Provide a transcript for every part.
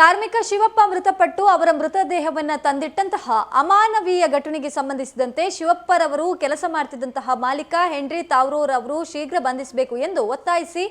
ಕಾರ್ಮಿಕ ಶಿವಪ್ಪ ಮೃತಪಟ್ಟು ಅವರ ಮೃತದೇಹವನ್ನು ತಂದಿಟ್ಟಂತಹ ಅಮಾನವೀಯ ಘಟನೆಗೆ ಸಂಬಂಧಿಸಿದಂತೆ ಶಿವಪ್ಪರವರು ಕೆಲಸ ಮಾಡ್ತಿದ್ದಂತಹ ಮಾಲೀಕ ಹೆನ್ರಿ ತಾವ್ರೂರ್ ಅವರು ಶೀಘ್ರ ಬಂಧಿಸಬೇಕು ಎಂದು ಒತ್ತಾಯಿಸಿ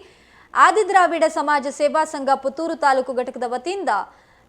ಆದಿದ್ರಾವಿಡ ಸಮಾಜ ಸೇವಾ ಸಂಘ ಪುತ್ತೂರು ತಾಲೂಕು ಘಟಕದ ವತಿಯಿಂದ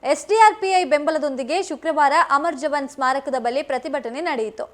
ಎಸ್ಡಿಆರ್ಪಿಐ ಬೆಂಬಲದೊಂದಿಗೆ ಶುಕ್ರವಾರ ಅಮರ್ ಜವಾನ್ ಸ್ಮಾರಕದ ಬಳಿ ಪ್ರತಿಭಟನೆ ನಡೆಯಿತು.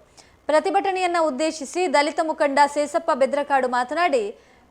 ಪ್ರತಿಭಟನೆಯನ್ನು ಉದ್ದೇಶಿಸಿ ದಲಿತ ಮುಖಂಡ ಸೇಸಪ್ಪ ಬೆದ್ರಕಾಡು ಮಾತನಾಡಿ,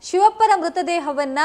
ಶಿವಪ್ಪರ ಮೃತದೇಹವನ್ನ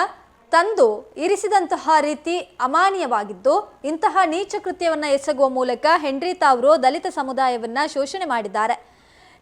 ತಂದು ಇರಿಸಿದಂತಹ ರೀತಿ ಅಮಾನ್ಯವಾಗಿದ್ದು, ಇಂತಹ ನೀಚ ಕೃತ್ಯವನ್ನು ಎಸಗುವ ಮೂಲಕ ಹೆನ್ರಿ ತಾವ್ರೋ ದಲಿತ ಸಮುದಾಯವನ್ನ ಶೋಷಣೆ ಮಾಡಿದ್ದಾರೆ.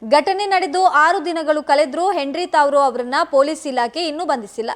ಘಟನೆ ನಡೆದು ಆರು ದಿನಗಳು ಕಳೆದರೂ ಹೆನ್ರಿ ತಾವ್ರೋ ಅವರನ್ನ ಪೊಲೀಸ್ ಇಲಾಖೆ ಇನ್ನೂ ಬಂಧಿಸಿಲ್ಲ.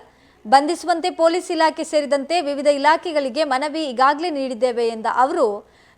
ಬಂಧಿಸುವಂತೆ ಪೊಲೀಸ್ ಇಲಾಖೆ ಸೇರಿದಂತೆ ವಿವಿಧ ಇಲಾಖೆಗಳಿಗೆ ಮನವಿ ಈಗಾಗಲೇ ನೀಡಿದ್ದೇವೆ ಎಂದ ಅವರು,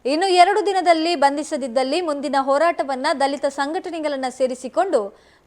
ಇನ್ನು ಎರಡು ದಿನದಲ್ಲಿ ಬಂಧಿಸದಿದ್ದಲ್ಲಿ ಮುಂದಿನ ಹೋರಾಟವನ್ನ ದಲಿತ ಸಂಘಟನೆಗಳನ್ನು ಸೇರಿಸಿಕೊಂಡು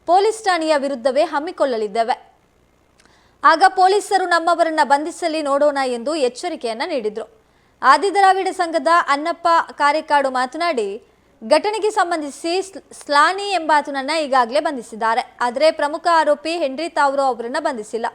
ಪೊಲೀಸ್ ಠಾಣೆಯ ವಿರುದ್ಧವೇ ಹಮ್ಮಿಕೊಳ್ಳಲಿದ್ದೇವೆ. ಆಗ ಪೊಲೀಸರು ನಮ್ಮವರನ್ನ ಬಂಧಿಸಲಿ ನೋಡೋಣ ಎಂದು ಎಚ್ಚರಿಕೆಯನ್ನ ನೀಡಿದ್ರು. ಆದಿದ್ರಾವಿಡ ಸಂಘದ ಅನ್ನಪ್ಪ ಕಾರೆಕಾಡು ಮಾತನಾಡಿ, ಘಟನೆಗೆ ಸಂಬಂಧಿಸಿ ಸ್ಲ್- ಸ್ಲಾನಿ ಎಂಬಾತನನ್ನ ಈಗಾಗಲೇ ಬಂಧಿಸಿದ್ದಾರೆ. ಆದರೆ ಪ್ರಮುಖ ಆರೋಪಿ ಹೆನ್ರಿ ತಾವ್ರೋ ಅವರನ್ನ ಬಂಧಿಸಿಲ್ಲ.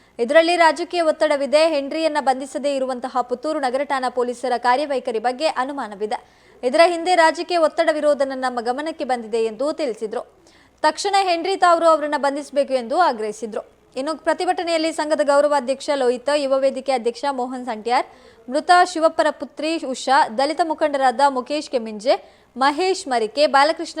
ಇದರಲ್ಲಿ ರಾಜಕೀಯ ಒತ್ತಡವಿದೆ. ಹೆನ್ರಿಯನ್ನ ಬಂಧಿಸದೇ ಇರುವಂತಹ ಪುತ್ತೂರು ನಗರ ಠಾಣಾ ಪೊಲೀಸರ ಕಾರ್ಯವೈಖರಿ ಬಗ್ಗೆ ಅನುಮಾನವಿದೆ. ಇದರ ಹಿಂದೆ ರಾಜಕೀಯ ಒತ್ತಡವಿರುವುದನ್ನು ನಮ್ಮ ಗಮನಕ್ಕೆ ಬಂದಿದೆ ಎಂದು ತಿಳಿಸಿದರು. ತಕ್ಷಣ ಹೆನ್ರಿ ತಾವ್ರೋ ಅವರನ್ನ ಬಂಧಿಸಬೇಕು ಎಂದು ಆಗ್ರಹಿಸಿದ್ರು. ಇನ್ನು ಪ್ರತಿಭಟನೆಯಲ್ಲಿ ಸಂಘದ ಗೌರವಾಧ್ಯಕ್ಷ ಲೋಹಿತ, ಯುವ ವೇದಿಕೆ ಅಧ್ಯಕ್ಷ ಮೋಹನ್ ಸಂಟ್ಯಾರ್, ಮೃತ ಶಿವಪ್ಪರ ಪುತ್ರಿ ಉಷಾ, ದಲಿತ ಮುಖಂಡರಾದ ಮುಖೇಶ್ ಕೆಮಿಂಜೆ ಮಹೇಶ್ ಮರಿಕೆ, ಬಾಲಕೃಷ್ಣ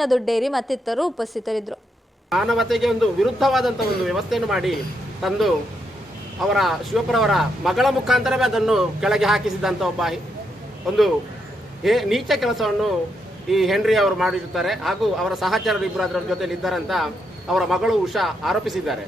ದೊಡ್ಡೇರಿ ಮತ್ತಿತರರು ಉಪಸ್ಥಿತರಿದ್ದರು. ಮಾನವತೆಗೆ ಒಂದು ವಿರುದ್ಧವಾದಂಥ ಒಂದು ವ್ಯವಸ್ಥೆಯನ್ನು ಮಾಡಿ ತಂದು ಅವರ ಶಿವಪ್ಪರವರ ಮಗಳ ಮುಖಾಂತರವೇ ಅದನ್ನು ಕೆಳಗೆ ಹಾಕಿಸಿದಂಥ ಒಬ್ಬ ಒಂದು ನೀಚ ಕೆಲಸವನ್ನು ಈ ಹೆನ್ರಿ ಅವರು ಮಾಡಿರುತ್ತಾರೆ ಹಾಗೂ ಅವರ ಸಹಚರರು ಇಬ್ಬರು ಅದರ ಜೊತೆಲಿ ಇದ್ದಾರಂತ ಅವರ ಮಗಳು ಉಷಾ ಆರೋಪಿಸಿದ್ದಾರೆ.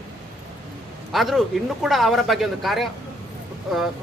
ಆದರೂ ಇನ್ನೂ ಕೂಡ ಅವರ ಬಗ್ಗೆ ಒಂದು ಕಾರ್ಯ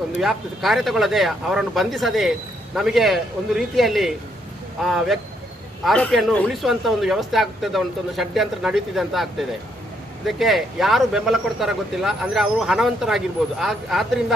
ಒಂದು ವ್ಯಾಪ್ತಿ ಕಾರ್ಯ ತಗೊಳ್ಳದೆ ಅವರನ್ನು ಬಂಧಿಸದೆ ನಮಗೆ ಒಂದು ರೀತಿಯಲ್ಲಿ ವ್ಯಕ್, ಆರೋಪಿಯನ್ನು ಉಳಿಸುವಂಥ ಒಂದು ವ್ಯವಸ್ಥೆ ಆಗ್ತದೆ ಅಂತ ಒಂದು ಷಡ್ಯಂತ್ರ ನಡೆಯುತ್ತಿದೆ ಅಂತ ಆಗ್ತಿದೆ. ಇದಕ್ಕೆ ಯಾರು ಬೆಂಬಲ ಕೊಡ್ತಾರ ಗೊತ್ತಿಲ್ಲ. ಅಂದರೆ ಅವರು ಹಣವಂತರಾಗಿರ್ಬೋದು. ಆದ್ದರಿಂದ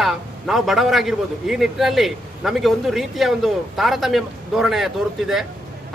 ನಾವು ಬಡವರಾಗಿರ್ಬೋದು. ಈ ನಿಟ್ಟಿನಲ್ಲಿ ನಮಗೆ ಒಂದು ರೀತಿಯ ಒಂದು ತಾರತಮ್ಯ ಧೋರಣೆ ತೋರುತ್ತಿದೆ.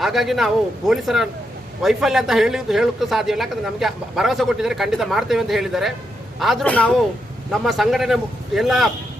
ಹಾಗಾಗಿ ನಾವು ಪೊಲೀಸರ ವೈಫಲ್ಯ ಅಂತ ಹೇಳಿ ಹೇಳೋಕ್ಕೂ ಸಾಧ್ಯವಿಲ್ಲ ಯಾಕಂದರೆ ನಮಗೆ ಭರವಸೆ ಕೊಟ್ಟಿದ್ದಾರೆ. ಖಂಡಿತ ಮಾಡ್ತೇವೆ ಅಂತ ಹೇಳಿದ್ದಾರೆ. ಆದರೂ ನಾವು ನಮ್ಮ ಸಂಘಟನೆ ಎಲ್ಲ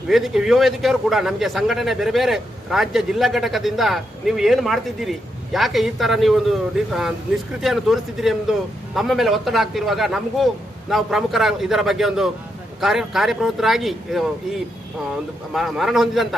ವೇದಿಕೆ ಯುವ ಕೂಡ ನಮಗೆ ಸಂಘಟನೆ ಬೇರೆ ಬೇರೆ ರಾಜ್ಯ ಜಿಲ್ಲಾ ಘಟಕದಿಂದ ನೀವು ಏನು ಮಾಡ್ತಿದ್ದೀರಿ? ಯಾಕೆ ಈ ಥರ ನೀವು ಒಂದು ನಿ- ಆ, ನಿಷ್ಕೃತಿಯನ್ನು ತೋರಿಸ್ತಿದ್ದೀರಿ ಎಂದು ನಮ್ಮ ಮೇಲೆ ಒತ್ತಡ ಆಗ್ತಿರುವಾಗ ನಮಗೂ ನಾವು ಪ್ರಮುಖರ ಇದರ ಬಗ್ಗೆ ಒಂದು ಕಾರ್ಯ ಕಾರ್ಯಪ್ರವೃತ್ತರಾಗಿ ಈ ಒಂದು ಮರಣ ಹೊಂದಿದಂಥ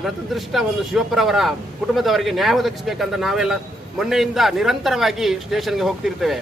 ನತದೃಷ್ಟ ಒಂದು ಶಿವಪ್ಪರವರ ಕುಟುಂಬದವರಿಗೆ ನ್ಯಾಯ ಒದಗಿಸಬೇಕಂತ ನಾವೆಲ್ಲ ಮೊನ್ನೆಯಿಂದ ನಿರಂತರವಾಗಿ ಸ್ಟೇಷನ್ಗೆ ಹೋಗ್ತಿರ್ತೇವೆ.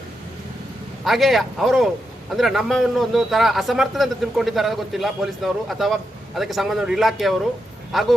ಹಾಗೆ ಅವರು ಅಂದ್ರೆ ನಮ್ಮವನ್ನು ಒಂದು ತರ ಅಸಮರ್ಥದಂತ ಅಂತ ತಿಳ್ಕೊಂಡಿದ್ದಾರೆ ಗೊತ್ತಿಲ್ಲ ಪೊಲೀಸ್ನವರು ಅಥವಾ ಅದಕ್ಕೆ ಸಂಬಂಧ ಇಲಾಖೆಯವರು ಹಾಗೂ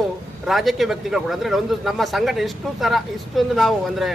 ರಾಜಕೀಯ ವ್ಯಕ್ತಿಗಳು ಕೂಡ. ಅಂದ್ರೆ ಒಂದು ನಮ್ಮ ಸಂಘಟನೆ ಇಷ್ಟು ತರ, ಇಷ್ಟೊಂದು ನಾವು ಅಂದ್ರೆ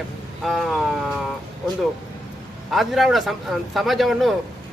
ಒಂದು ಆದಿರಾವಿಡ ಸಮಾಜವನ್ನು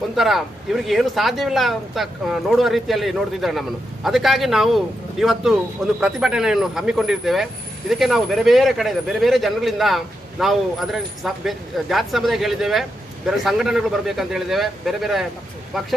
ಒಂಥರ ಇವರಿಗೆ ಏನು ಸಾಧ್ಯವಿಲ್ಲ ಅಂತ ನೋಡುವ ರೀತಿಯಲ್ಲಿ ನೋಡ್ತಿದ್ದಾರೆ ನಮ್ಮನ್ನು. ಅದಕ್ಕಾಗಿ ನಾವು ಇವತ್ತು ಒಂದು ಪ್ರತಿಭಟನೆಯನ್ನು ಹಮ್ಮಿಕೊಂಡಿರ್ತೇವೆ. ಇದಕ್ಕೆ ನಾವು ಬೇರೆ ಬೇರೆ ಕಡೆ, ಬೇರೆ ಬೇರೆ ಜನಗಳಿಂದ ನಾವು ಅದರ ಜಾತಿ ಸಮುದಾಯಕ್ಕೆ ಹೇಳಿದ್ದೇವೆ. ಬೇರೆ ಸಂಘಟನೆಗಳು ಬರಬೇಕಂತ ಹೇಳಿದ್ದೇವೆ. ಬೇರೆ ಬೇರೆ ಪಕ್ಷ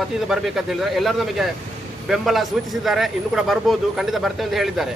ವತಿಯಿಂದ ಬರಬೇಕಂತ ಹೇಳಿದ್ದಾರೆ. ಎಲ್ಲರೂ ನಮಗೆ ಬೆಂಬಲ ಸೂಚಿಸಿದ್ದಾರೆ. ಇನ್ನು ಕೂಡ ಬರ್ಬೋದು. ಖಂಡಿತ ಬರ್ತೇವೆ ಅಂತ ಹೇಳಿದ್ದಾರೆ.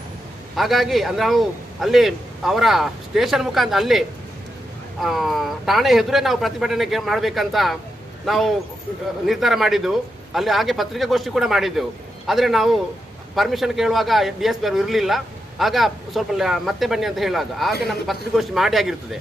ಹಾಗಾಗಿ ಅಂದರೆ ನಾವು ಅಲ್ಲಿ ಅವರ ಸ್ಟೇಷನ್ ಮುಖಾಂತರ ಅಲ್ಲಿ ಠಾಣೆ ಎದುರೇ ನಾವು ಪ್ರತಿಭಟನೆ ಮಾಡ್ಬೇಕಂತ ನಾವು ನಿರ್ಧಾರ ಮಾಡಿದ್ದು. ಅಲ್ಲಿ ಹಾಗೆ ಪತ್ರಿಕಾಗೋಷ್ಠಿ ಕೂಡ ಮಾಡಿದ್ದೆವು. ಆದರೆ ನಾವು ಪರ್ಮಿಷನ್ ಕೇಳುವಾಗ ಡಿ ಎಸ್ ಪಿ ಅವರು ಇರಲಿಲ್ಲ. ಆಗ ಸ್ವಲ್ಪ ಮತ್ತೆ ಬನ್ನಿ ಅಂತ ಹೇಳುವಾಗ. ಆಗ ನಮ್ಮದು ಪತ್ರಿಕಾಗೋಷ್ಠಿ ಮಾಡಿ ಆಗಿರ್ತದೆ.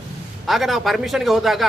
ಆಗ ನಾವು ಪರ್ಮಿಷನ್ಗೆ ಹೋದಾಗ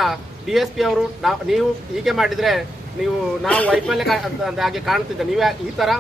ಡಿ ಎಸ್ ಪಿ ಅವರು ನಾವು ಹೀಗೆ ಮಾಡಿದರೆ ನೀವು ನಾವು ವೈಫಲ್ಯ ಹಾಗೆ ಕಾಣ್ತಿದ್ದೆ. ನೀವೇ ಈ ಥರ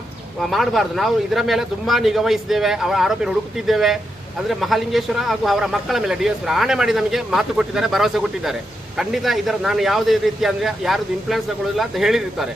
ಮಾಡಬಾರ್ದು. ನಾವು ಇದರ ಮೇಲೆ ತುಂಬಾ ನಿಗಾ ವಹಿಸಿದ್ದೇವೆ. ಅವರ ಆರೋಪಿ ಹುಡುಕುತ್ತಿದ್ದೇವೆ. ಅಂದ್ರೆ ಮಹಾಲಿಂಗೇಶ್ವರ ಹಾಗೂ ಅವರ ಮಕ್ಕಳ ಮೇಲೆ ಡಿ ಎಸ್ ಆಣೆ ಮಾಡಿ ನಮಗೆ ಮಾತು ಕೊಟ್ಟಿದ್ದಾರೆ, ಭರವಸೆ ಕೊಟ್ಟಿದ್ದಾರೆ. ಖಂಡಿತ ಇದರ ನಾನು ಯಾವುದೇ ರೀತಿ ಅಂದ್ರೆ ಯಾರದ್ದು ಇನ್ಫ್ಲೂಯೆನ್ಸ್ ತಗೊಳ್ಳೋದಿಲ್ಲ ಅಂತ ಹೇಳಿರ್ತಾರೆ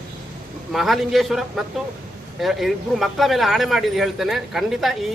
ಮಹಾಲಿಂಗೇಶ್ವರ ಮತ್ತು ಇಬ್ಬರು ಮಕ್ಕಳ ಮೇಲೆ ಆಣೆ ಮಾಡಿ ಹೇಳ್ತೇನೆ. ಖಂಡಿತ ಈ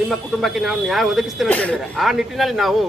ನಿಮ್ಮ ಕುಟುಂಬಕ್ಕೆ ನಾನು ನ್ಯಾಯ ಒದಗಿಸ್ತೇನೆ ಅಂತ ಹೇಳಿದರೆ ಆ ನಿಟ್ಟಿನಲ್ಲಿ ನಾವು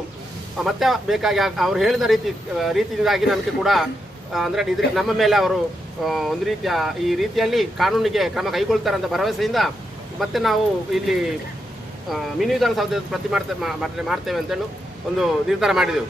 ಮತ್ತೆ ಬೇಕಾಗಿ ಅವ್ರು ಹೇಳಿದ ರೀತಿ ರೀತಿಯಿಂದಾಗಿ ನಮಗೆ ಕೂಡ ಅಂದ್ರೆ ಇದ್ರ ನಮ್ಮ ಮೇಲೆ ಅವರು ಒಂದು ರೀತಿಯ ಈ ರೀತಿಯಲ್ಲಿ ಕಾನೂನಿಗೆ ಕ್ರಮ ಕೈಗೊಳ್ತಾರೆ ಅಂತ ಭರವಸೆಯಿಂದ ಮತ್ತೆ ನಾವು ಇಲ್ಲಿ ಮಿನಿ ವಿಧಾನಸೌಧ ಪ್ರತಿ ಮಾಡ್ತೇವೆ ಮಾಡ್ತೇವೆ ಅಂತೇಳಿ ಒಂದು ನಿರ್ಧಾರ ಮಾಡಿದೆವು.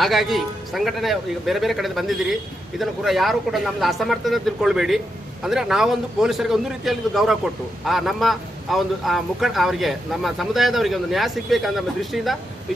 ಹಾಗಾಗಿ ಸಂಘಟನೆ ಈಗ ಬೇರೆ ಬೇರೆ ಕಡೆ ಬಂದಿದ್ದೀರಿ. ಇದನ್ನು ಕೂಡ ಯಾರು ಕೂಡ ನಮ್ದು ಅಸಮರ್ಥನೆ ತಿಳ್ಕೊಳ್ಬೇಡಿ. ಅಂದ್ರೆ ನಾವೊಂದು ಪೊಲೀಸರಿಗೆ ಒಂದು ರೀತಿಯಲ್ಲಿ ಗೌರವ ಕೊಟ್ಟು ಆ ನಮ್ಮ ಆ ಒಂದು, ಆ ಮುಖ, ಅವರಿಗೆ ನಮ್ಮ ಸಮುದಾಯದವರಿಗೆ ಒಂದು ನ್ಯಾಯ ಸಿಗಬೇಕಂತ ನಮ್ಮ ದೃಷ್ಟಿಯಿಂದ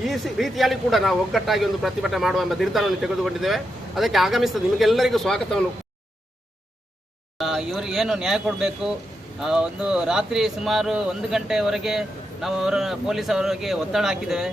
ಈ ರೀತಿಯಲ್ಲಿ ಕೂಡ ನಾವು ಒಗ್ಗಟ್ಟಾಗಿ ಒಂದು ಪ್ರತಿಭಟನೆ ಮಾಡುವ ಎಂಬ ನಿರ್ಧಾರವನ್ನು ತೆಗೆದುಕೊಂಡಿದ್ದೇವೆ. ಅದಕ್ಕೆ ಆಗಮಿಸಿದ ನಿಮಗೆಲ್ಲರಿಗೂ ಸ್ವಾಗತವನ್ನು. ಇವರಿಗೆ ಏನು ನ್ಯಾಯ ಕೊಡಬೇಕು? ಒಂದು ರಾತ್ರಿ ಸುಮಾರು ಒಂದು ಗಂಟೆವರೆಗೆ ನಾವು ಅವರ ಪೊಲೀಸ್ ಅವರಿಗೆ ಒತ್ತಡ ಹಾಕಿದ್ದೇವೆ.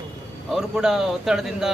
ಅವರು ಕೂಡ ಒತ್ತಡದಿಂದ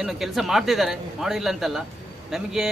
ಏನು ಕೆಲಸ ಮಾಡ್ತಿದ್ದಾರೆ. ಮಾಡೋದಿಲ್ಲ ಅಂತಲ್ಲ. ನಮಗೆ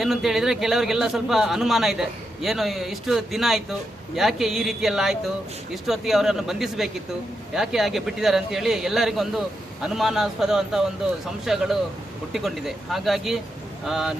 ಏನು ಅಂತ ಹೇಳಿದ್ರೆ ಕೆಲವರಿಗೆಲ್ಲ ಸ್ವಲ್ಪ ಅನುಮಾನ ಇದೆ. ಏನು ಇಷ್ಟು ದಿನ ಆಯಿತು, ಯಾಕೆ ಈ ರೀತಿಯೆಲ್ಲ ಆಯಿತು, ಇಷ್ಟು ಹೊತ್ತಿಗೆ ಅವರನ್ನು ಬಂಧಿಸಬೇಕಿತ್ತು, ಯಾಕೆ ಹಾಗೆ ಬಿಟ್ಟಿದ್ದಾರೆ ಅಂತೇಳಿ ಎಲ್ಲರಿಗೊಂದು ಅನುಮಾನಾಸ್ಪದವಂಥ ಒಂದು ಸಂಶಯಗಳು ಹುಟ್ಟಿಕೊಂಡಿದೆ. ಹಾಗಾಗಿ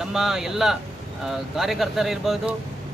ನಮ್ಮ ಎಲ್ಲ ಕಾರ್ಯಕರ್ತರಿರ್ಬೋದು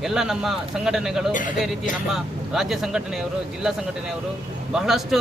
ಎಲ್ಲ ನಮ್ಮ ಸಂಘಟನೆಗಳು, ಅದೇ ರೀತಿ ನಮ್ಮ ರಾಜ್ಯ ಸಂಘಟನೆಯವರು, ಜಿಲ್ಲಾ ಸಂಘಟನೆಯವರು ಬಹಳಷ್ಟು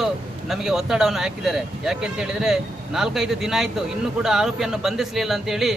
ನಮಗೆ ಒತ್ತಡವನ್ನು ಹಾಕಿದ್ದಾರೆ. ಯಾಕೆ ಅಂತ ಹೇಳಿದ್ರೆ ನಾಲ್ಕೈದು ದಿನ ಆಯಿತು, ಇನ್ನೂ ಕೂಡ ಆರೋಪಿಯನ್ನು ಬಂಧಿಸಲಿಲ್ಲ ಅಂತೇಳಿ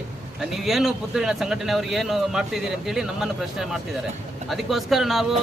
ನೀವೇನು ಪುತ್ತೂರಿನ ಸಂಘಟನೆಯವರು ಏನು ಮಾಡ್ತಿದ್ದೀರಿ ಅಂತೇಳಿ ನಮ್ಮನ್ನು ಪ್ರಶ್ನೆ ಮಾಡ್ತಿದ್ದಾರೆ. ಅದಕ್ಕೋಸ್ಕರ ನಾವು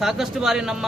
ಸಾಕಷ್ಟು ಬಾರಿ ನಮ್ಮ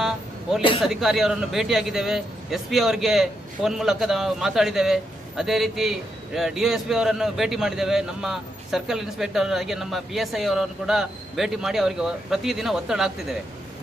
ಪೊಲೀಸ್ ಅಧಿಕಾರಿಯವರನ್ನು ಭೇಟಿಯಾಗಿದ್ದೇವೆ. ಎಸ್ ಪಿ ಅವರಿಗೆ ಫೋನ್ ಮೂಲಕ ಮಾತಾಡಿದ್ದೇವೆ. ಅದೇ ರೀತಿ ಡಿ ಎಸ್ ಪಿ ಅವರನ್ನು ಭೇಟಿ ಮಾಡಿದ್ದೇವೆ. ನಮ್ಮ ಸರ್ಕಲ್ ಇನ್ಸ್ಪೆಕ್ಟರ್ ಹಾಗೆ ನಮ್ಮ ಪಿ ಎಸ್ ಐ ಅವರನ್ನು ಕೂಡ ಭೇಟಿ ಮಾಡಿ ಅವರಿಗೆ ಪ್ರತಿದಿನ ಒತ್ತಡ ಹಾಕ್ತಿದ್ದೇವೆ.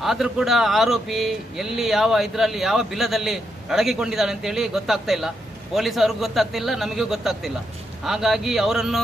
ಆದರೂ ಕೂಡ ಆರೋಪಿ ಎಲ್ಲಿ ಯಾವ ಇದರಲ್ಲಿ ಯಾವ ಬಿಲದಲ್ಲಿ ಅಡಗಿಕೊಂಡಿದ್ದಾನೆ ಅಂತೇಳಿ ಗೊತ್ತಾಗ್ತಾ ಇಲ್ಲ. ಪೊಲೀಸ್ ಅವ್ರಿಗೂ ಗೊತ್ತಾಗ್ತಿಲ್ಲ, ನಮಗೂ ಗೊತ್ತಾಗ್ತಿಲ್ಲ. ಹಾಗಾಗಿ ಅವರನ್ನು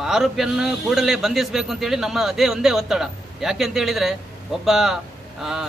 ಆರೋಪಿಯನ್ನು ಕೂಡಲೇ ಬಂಧಿಸಬೇಕು ಅಂತೇಳಿ ನಮ್ಮ ಅದೇ ಒಂದೇ ಒತ್ತಡ. ಯಾಕೆ ಅಂತ ಹೇಳಿದ್ರೆ ಒಬ್ಬ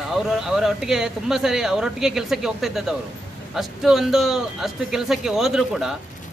ಅವರು ಅವರ ಒಟ್ಟಿಗೆ ತುಂಬ ಸರಿ ಅವರೊಟ್ಟಿಗೆ ಕೆಲಸಕ್ಕೆ ಹೋಗ್ತಾ ಇದ್ದದ್ದು ಅವರು. ಅಷ್ಟು ಒಂದು, ಅಷ್ಟು ಕೆಲಸಕ್ಕೆ ಹೋದರೂ ಕೂಡ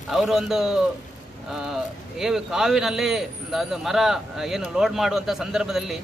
ಅವರು ಒಂದು ಏ- ಕಾವಿನಲ್ಲಿ ಒಂದು ಮರ, ಏನು ಲೋಡ್ ಮಾಡುವಂಥ ಸಂದರ್ಭದಲ್ಲಿ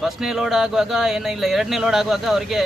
ಫಸ್ಟ್ನೇ ಲೋಡ್ ಆಗುವಾಗ ಏನೋ ಇಲ್ಲ ಎರಡನೇ ಲೋಡ್ ಆಗುವಾಗ ಅವರಿಗೆ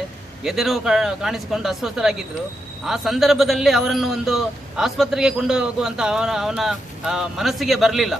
ಎದೆನೋ ಕಾ- ಕಾಣಿಸಿಕೊಂಡು ಅಸ್ವಸ್ಥರಾಗಿದ್ದರು ಆ ಸಂದರ್ಭದಲ್ಲಿ ಅವರನ್ನು ಒಂದು ಆಸ್ಪತ್ರೆಗೆ ಕೊಂಡು ಹೋಗುವಂತ ಅವನ ಅವನ ಮನಸ್ಸಿಗೆ ಬರಲಿಲ್ಲ.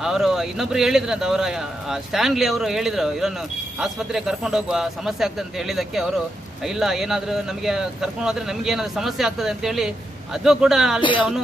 ಅವರು ಇನ್ನೊಬ್ರು ಹೇಳಿದ್ರಂತ ಅವರ ಆ, ಸ್ಟ್ಯಾನ್ಲಿ ಅವರು ಹೇಳಿದ್ರು ಇವರನ್ನು ಆಸ್ಪತ್ರೆಗೆ ಕರ್ಕೊಂಡು ಹೋಗುವ ಸಮಸ್ಯೆ ಆಗ್ತದೆ ಅಂತ ಹೇಳಿದಕ್ಕೆ ಅವರು ಇಲ್ಲ ಏನಾದರೂ ನಮಗೆ ಕರ್ಕೊಂಡು ಹೋದ್ರೆ ನಮಗೆ ಏನಾದರೂ ಸಮಸ್ಯೆ ಆಗ್ತದೆ ಅಂತೇಳಿ ಅದು ಕೂಡ ಅಲ್ಲಿ ಅವನು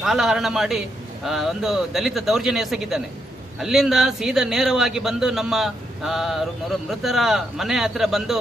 ಕಾಲಹರಣ ಮಾಡಿ ಒಂದು ದಲಿತ ದೌರ್ಜನ್ಯ ಎಸಗಿದ್ದಾನೆ. ಅಲ್ಲಿಂದ ಸೀದಾ ನೇರವಾಗಿ ಬಂದು ನಮ್ಮ ಮೃತರ ಮನೆ ಹತ್ರ ಬಂದು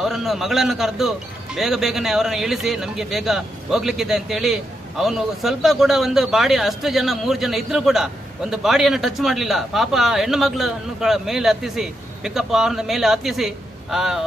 ಅವರನ್ನು, ಮಗಳನ್ನು ಕರೆದು ಬೇಗ ಬೇಗನೆ ಅವರನ್ನು ಇಳಿಸಿ ನಮಗೆ ಬೇಗ ಹೋಗ್ಲಿಕ್ಕಿದೆ ಅಂತೇಳಿ ಅವನು ಸ್ವಲ್ಪ ಕೂಡ ಒಂದು ಬಾಡಿ, ಅಷ್ಟು ಜನ, ಮೂರು ಜನ ಇದ್ರೂ ಕೂಡ ಒಂದು ಬಾಡಿಯನ್ನು ಟಚ್ ಮಾಡಲಿಲ್ಲ. ಪಾಪ ಹೆಣ್ಣು ಮಗಳನ್ನು ಮೇಲೆ ಹತ್ತಿಸಿ ಪಿಕಪ್ ಅವರನ್ನ ಮೇಲೆ ಹತ್ತಿಸಿ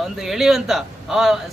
ಒಂದು ಎಳೆಯುವಂತ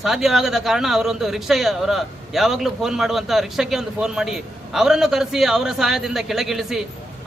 ಸಾಧ್ಯವಾಗದ ಕಾರಣ ಅವರೊಂದು ರಿಕ್ಷಾ, ಅವರ ಯಾವಾಗಲೂ ಫೋನ್ ಮಾಡುವಂತ ರಿಕ್ಷಾಕ್ಕೆ ಒಂದು ಫೋನ್ ಮಾಡಿ ಅವರನ್ನು ಕರೆಸಿ, ಅವರ ಸಹಾಯದಿಂದ ಕೆಳಗಿಳಿಸಿ,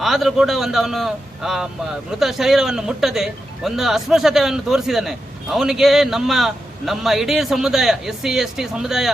ಆದರೂ ಕೂಡ ಒಂದು ಅವನು ಮೃತ ಶರೀರವನ್ನು ಮುಟ್ಟದೆ ಒಂದು ಅಸ್ಪೃಶ್ಯತೆಯನ್ನು ತೋರಿಸಿದ್ದಾನೆ. ಅವನಿಗೆ ನಮ್ಮ ನಮ್ಮ ಇಡೀ ಸಮುದಾಯ ಎಸ್ ಸಿ ಎಸ್ ಟಿ ಸಮುದಾಯ,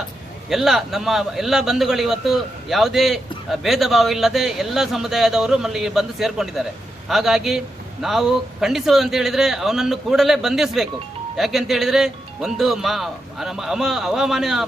ಎಲ್ಲ ನಮ್ಮ, ಎಲ್ಲ ಬಂಧುಗಳು ಇವತ್ತು ಯಾವುದೇ ಭೇದ ಭಾವ ಇಲ್ಲದೆ ಎಲ್ಲ ಸಮುದಾಯದವರು ಮಲ್ಲಿ ಬಂದು ಸೇರ್ಕೊಂಡಿದ್ದಾರೆ. ಹಾಗಾಗಿ ನಾವು ಖಂಡಿಸುವುದಂತ ಹೇಳಿದ್ರೆ ಅವನನ್ನು ಕೂಡಲೇ ಬಂಧಿಸಬೇಕು. ಯಾಕೆಂತ ಹೇಳಿದ್ರೆ ಒಂದು ಮಾ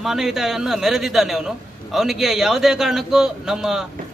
ಮಾನವೀಯತೆಯನ್ನು ಮೆರೆದಿದ್ದಾನೆ ಅವನು. ಅವನಿಗೆ ಯಾವುದೇ ಕಾರಣಕ್ಕೂ ನಮ್ಮ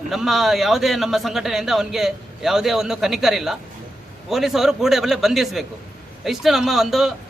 ನಮ್ಮ ಯಾವುದೇ, ನಮ್ಮ ಸಂಘಟನೆಯಿಂದ ಅವನಿಗೆ ಯಾವುದೇ ಒಂದು ಕನಿಕರಿಲ್ಲ. ಪೊಲೀಸ್ ಅವರು ಕೂಡಲೇ ಬಂಧಿಸಬೇಕು. ಇಷ್ಟು ನಮ್ಮ ಒಂದು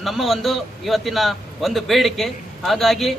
ನಮ್ಮ ಒಂದು ಇವತ್ತಿನ ಒಂದು ಬೇಡಿಕೆ. ಹಾಗಾಗಿ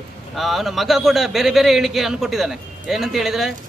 ಅವನ ಮಗ ಕೂಡ ಬೇರೆ ಬೇರೆ ಹೇಳಿಕೆಯನ್ನು ಕೊಟ್ಟಿದ್ದಾನೆ ಏನಂತ ಹೇಳಿದ್ರೆ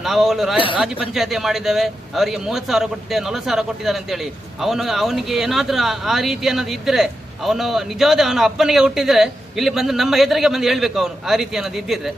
ನಾವು ಅವಳು ರಾಜ ಪಂಚಾಯತಿ ಮಾಡಿದ್ದೇವೆ, ಅವರಿಗೆ ಮೂವತ್ತು ಸಾವಿರ ಕೊಟ್ಟಿದ್ದೆ ನಲವತ್ತು ಸಾವಿರ ಕೊಟ್ಟಿದ್ದಾನೆ ಅಂತೇಳಿ. ಅವನು, ಅವನಿಗೆ ಏನಾದರೂ ಆ- ರೀತಿ ಅನ್ನೋದು ಇದ್ರೆ, ಅವನು ನಿಜವಾದ ಅವನ ಅಪ್ಪನಿಗೆ ಹುಟ್ಟಿದ್ರೆ, ಇಲ್ಲಿ ಬಂದು ನಮ್ಮ ಎದುರಿಗೆ ಬಂದು ಹೇಳ್ಬೇಕು ಅವನು, ಆ ರೀತಿ ಅನ್ನೋದು ಇದ್ದಿದ್ರೆ.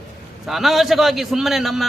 ಅನಾವಶ್ಯಕವಾಗಿ ಸುಮ್ಮನೆ ನಮ್ಮ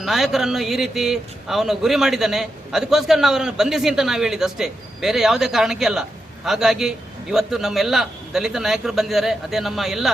ನಾಯಕರನ್ನು ಈ ರೀತಿ ಅವನು ಗುರಿ ಮಾಡಿದ್ದಾನೆ. ಅದಕ್ಕೋಸ್ಕರ ನಾವು ಅವರನ್ನು ಬಂಧಿಸಿ ಅಂತ ನಾವು ಹೇಳಿದ್ದು ಅಷ್ಟೇ. ಬೇರೆ ಯಾವುದೇ ಕಾರಣಕ್ಕೆ ಅಲ್ಲ. ಹಾಗಾಗಿ ಇವತ್ತು ನಮ್ಮೆಲ್ಲ ದಲಿತ ನಾಯಕರು ಬಂದಿದ್ದಾರೆ, ಅದೇ ನಮ್ಮ ಎಲ್ಲ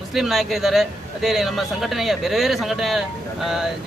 ಮುಸ್ಲಿಂ ನಾಯಕರಿದ್ದಾರೆ, ಅದೇ ನಮ್ಮ ಸಂಘಟನೆಯ, ಬೇರೆ ಬೇರೆ ಸಂಘಟನೆಯ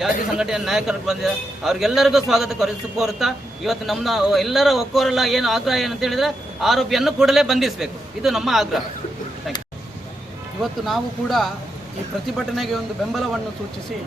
ಜಾತಿ ಸಂಘಟನೆಯ ನಾಯಕರು ಬಂದಿದ್ದಾರೆ. ಅವ್ರಿಗೆಲ್ಲರಿಗೂ ಸ್ವಾಗತ ಕೋರುತ್ತಾ ಇವತ್ತು ನಮ್ಮ ಎಲ್ಲರ ಒಕ್ಕೋರೆಲ್ಲ ಏನು ಆಗ್ರಹ ಏನಂತ ಹೇಳಿದ್ರೆ ಆರೋಪಿಯನ್ನು ಕೂಡಲೇ ಬಂಧಿಸಬೇಕು. ಇದು ನಮ್ಮ ಆಗ್ರಹ. ಇವತ್ತು ನಾವು ಕೂಡ ಈ ಪ್ರತಿಭಟನೆಗೆ ಒಂದು ಬೆಂಬಲವನ್ನು ಸೂಚಿಸಿ,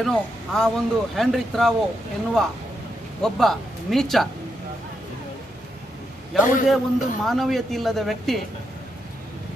ಏನೋ ಆ ಒಂದು ಹ್ಯಾಂಡ್ರಿ ತ್ರಾವೋ ಎನ್ನುವ ಒಬ್ಬ ನೀಚ ಯಾವುದೇ ಒಂದು ಮಾನವೀಯತೆ ಇಲ್ಲದ ವ್ಯಕ್ತಿ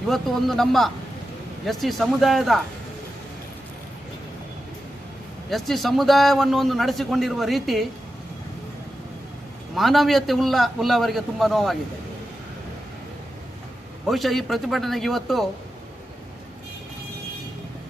ಇವತ್ತು ಒಂದು ನಮ್ಮ ಎಸ್ ಸಿ ಸಮುದಾಯದ ಎಸ್ ಸಿ ಸಮುದಾಯವನ್ನು ಒಂದು ನಡೆಸಿಕೊಂಡಿರುವ ರೀತಿ ಮಾನವೀಯತೆ ಉಳ್ಳ ಉಳ್ಳವರಿಗೆ ತುಂಬ ನೋವಾಗಿದೆ. ಬಹುಶಃ ಈ ಪ್ರತಿಭಟನೆಗೆ ಇವತ್ತು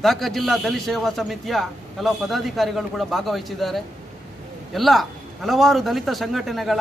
ದಾಖ ಜಿಲ್ಲಾ ದಲಿತ ಸೇವಾ ಸಮಿತಿಯ ಕೆಲವು ಪದಾಧಿಕಾರಿಗಳು ಕೂಡ ಭಾಗವಹಿಸಿದ್ದಾರೆ. ಎಲ್ಲ ಹಲವಾರು ದಲಿತ ಸಂಘಟನೆಗಳ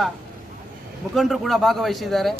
ಮುಖಂಡರು ಕೂಡ ಭಾಗವಹಿಸಿದ್ದಾರೆ.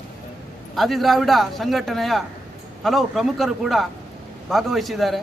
ಆದಿದ್ರಾವಿಡ ಸಂಘಟನೆಯ ಹಲವು ಪ್ರಮುಖರು ಕೂಡ ಭಾಗವಹಿಸಿದ್ದಾರೆ.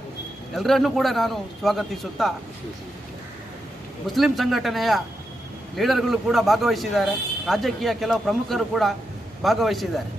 ಎಲ್ಲರನ್ನೂ ಕೂಡ ನಾನು ಸ್ವಾಗತಿಸುತ್ತಾ ಮುಸ್ಲಿಂ ಸಂಘಟನೆಯ ಲೀಡರ್ಗಳು ಕೂಡ ಭಾಗವಹಿಸಿದ್ದಾರೆ. ರಾಜಕೀಯ ಕೆಲವು ಪ್ರಮುಖರು ಕೂಡ ಭಾಗವಹಿಸಿದ್ದಾರೆ.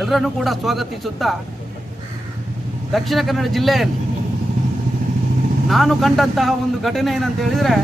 ಎಲ್ಲರನ್ನೂ ಕೂಡ ಸ್ವಾಗತಿಸುತ್ತಾ ದಕ್ಷಿಣ ಕನ್ನಡ ಜಿಲ್ಲೆಯಲ್ಲಿ ನಾನು ಕಂಡಂತಹ ಒಂದು ಘಟನೆ ಏನಂತ ಹೇಳಿದರೆ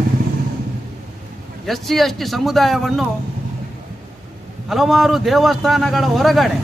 ಎಸ್ ಸಿ ಎಸ್ ಟಿ ಸಮುದಾಯವನ್ನು ಹಲವಾರು ದೇವಸ್ಥಾನಗಳ ಹೊರಗಡೆ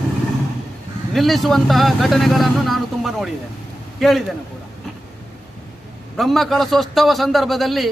ನಿಲ್ಲಿಸುವಂತಹ ಘಟನೆಗಳನ್ನು ನಾನು ತುಂಬ ನೋಡಿದ್ದೇನೆ ಕೇಳಿದ್ದೇನೆ ಕೂಡ. ಬ್ರಹ್ಮ ಕಳಸೋತ್ಸವ ಸಂದರ್ಭದಲ್ಲಿ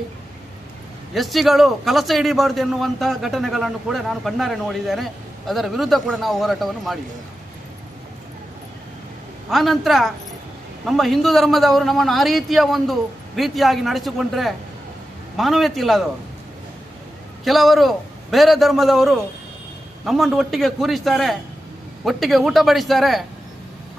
ಎಸ್ ಸಿಗಳು ಕಲಸ ಹಿಡಿಬಾರ್ದು ಎನ್ನುವಂಥ ಘಟನೆಗಳನ್ನು ಕೂಡ ನಾನು ಕಣ್ಣಾರೆ ನೋಡಿದ್ದೇನೆ, ಅದರ ವಿರುದ್ಧ ಕೂಡ ನಾವು ಹೋರಾಟವನ್ನು ಮಾಡಿದ್ದೇವೆ. ಆನಂತರ ನಮ್ಮ ಹಿಂದೂ ಧರ್ಮದವರು ನಮ್ಮನ್ನು ಆ ರೀತಿಯ ಒಂದು ರೀತಿಯಾಗಿ ನಡೆಸಿಕೊಂಡ್ರೆ ಮಾನವೀಯತೆ ಇಲ್ಲದವರು. ಕೆಲವರು ಬೇರೆ ಧರ್ಮದವರು ನಮ್ಮನ್ನು ಒಟ್ಟಿಗೆ ಕೂರಿಸ್ತಾರೆ, ಒಟ್ಟಿಗೆ ಊಟ ಬಡಿಸ್ತಾರೆ.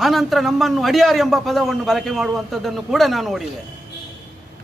ಆನಂತರ ನಮ್ಮನ್ನು ಅಡಿಯಾರ್ ಎಂಬ ಪದವನ್ನು ಬಳಕೆ ಮಾಡುವಂಥದ್ದನ್ನು ಕೂಡ ನಾನು ನೋಡಿದೆ.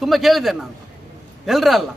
ತುಂಬ ಕೇಳಿದೆ ನಾನು. ಎಲ್ಲರಲ್ಲ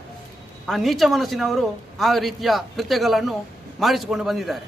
ಆ ನೀಚ ಮನಸ್ಸಿನವರು ಆ ರೀತಿಯ ಕೃತ್ಯಗಳನ್ನು ಮಾಡಿಸಿಕೊಂಡು ಬಂದಿದ್ದಾರೆ.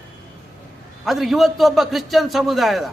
ಆದರೆ ಇವತ್ತು ಒಬ್ಬ ಕ್ರಿಶ್ಚಿಯನ್ ಸಮುದಾಯದ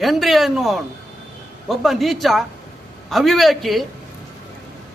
ಎನ್ರಿ ಎನ್ನುವನು ಒಬ್ಬ ನೀಚ, ಅವಿವೇಕಿ,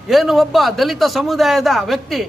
ಏನು ಒಬ್ಬ ದಲಿತ ಸಮುದಾಯದ ವ್ಯಕ್ತಿ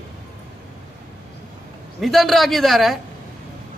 ನಿಧನರಾಗಿದ್ದಾರೆ.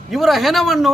ಇವರ ಹೆಣವನ್ನು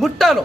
ಮುಟ್ಟಲು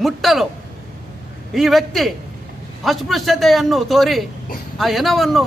ಮುಟ್ಟಲು ಈ ವ್ಯಕ್ತಿ ಅಸ್ಪೃಶ್ಯತೆಯನ್ನು ತೋರಿ ಆ ಹೆಣವನ್ನು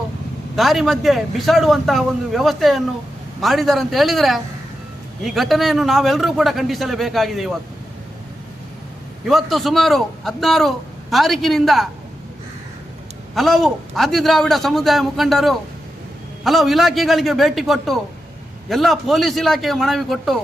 ದಾರಿ ಮಧ್ಯೆ ಬಿಸಾಡುವಂತಹ ಒಂದು ವ್ಯವಸ್ಥೆಯನ್ನು ಮಾಡಿದ್ದಾರೆ ಅಂತ ಹೇಳಿದರೆ ಈ ಘಟನೆಯನ್ನು ನಾವೆಲ್ಲರೂ ಕೂಡ ಖಂಡಿಸಲೇಬೇಕಾಗಿದೆ ಇವತ್ತು. ಇವತ್ತು ಸುಮಾರು ಹದಿನಾರು ತಾರೀಕಿನಿಂದ ಹಲವು ಆದಿದ್ರಾವಿಡ ಸಮುದಾಯ ಮುಖಂಡರು ಹಲವು ಇಲಾಖೆಗಳಿಗೆ ಭೇಟಿ ಕೊಟ್ಟು ಎಲ್ಲ ಪೊಲೀಸ್ ಇಲಾಖೆಗೆ ಮನವಿ ಕೊಟ್ಟು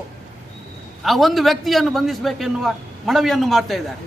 ಆ ಒಂದು ವ್ಯಕ್ತಿಯನ್ನು ಬಂಧಿಸಬೇಕೆನ್ನುವ ಮನವಿಯನ್ನು ಮಾಡ್ತಾ ಇದ್ದಾರೆ.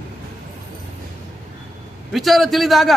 ವಿಚಾರ ತಿಳಿದಾಗ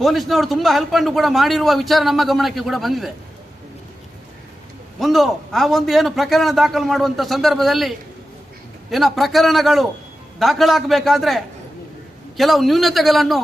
ಪೊಲೀಸ್ನವರು ತುಂಬ ಹೆಲ್ಪನ್ನು ಕೂಡ ಮಾಡಿರುವ ವಿಚಾರ ನಮ್ಮ ಗಮನಕ್ಕೆ ಕೂಡ ಬಂದಿದೆ. ಒಂದು, ಆ ಒಂದು ಏನು ಪ್ರಕರಣ ದಾಖಲು ಮಾಡುವಂಥ ಸಂದರ್ಭದಲ್ಲಿ ಏನೋ ಪ್ರಕರಣಗಳು ದಾಖಲಾಗಬೇಕಾದ್ರೆ ಕೆಲವು ನ್ಯೂನತೆಗಳನ್ನು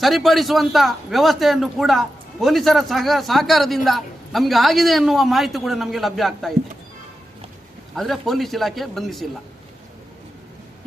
ಸರಿಪಡಿಸುವಂಥ ವ್ಯವಸ್ಥೆಯನ್ನು ಕೂಡ ಪೊಲೀಸರ ಸಹ ಸಹಕಾರದಿಂದ ನಮಗೆ ಆಗಿದೆ ಎನ್ನುವ ಮಾಹಿತಿ ಕೂಡ ನಮಗೆ ಲಭ್ಯ ಆಗ್ತಾ ಇದೆ. ಆದರೆ ಪೊಲೀಸ್ ಇಲಾಖೆ ಬಂಧಿಸಿಲ್ಲ.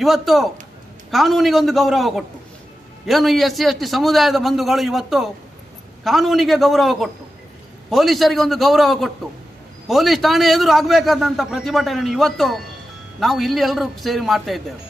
ಇವತ್ತು ಕಾನೂನಿಗೊಂದು ಗೌರವ ಕೊಟ್ಟು, ಏನು ಈ ಎಸ್ ಸಿ ಸಮುದಾಯದ ಬಂಧುಗಳು ಇವತ್ತು ಕಾನೂನಿಗೆ ಗೌರವ ಕೊಟ್ಟು ಪೊಲೀಸರಿಗೆ ಒಂದು ಗೌರವ ಕೊಟ್ಟು, ಪೊಲೀಸ್ ಠಾಣೆ ಎದುರು ಆಗಬೇಕಾದಂಥ ಪ್ರತಿಭಟನೆ ಇವತ್ತು ನಾವು ಇಲ್ಲಿ ಎಲ್ಲರೂ ಸೇರಿ ಮಾಡ್ತಾ ಇದ್ದೇವೆ.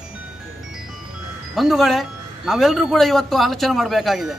ಬಂಧುಗಳೇ ನಾವೆಲ್ಲರೂ ಕೂಡ ಇವತ್ತು ಆಲೋಚನೆ ಮಾಡಬೇಕಾಗಿದೆ.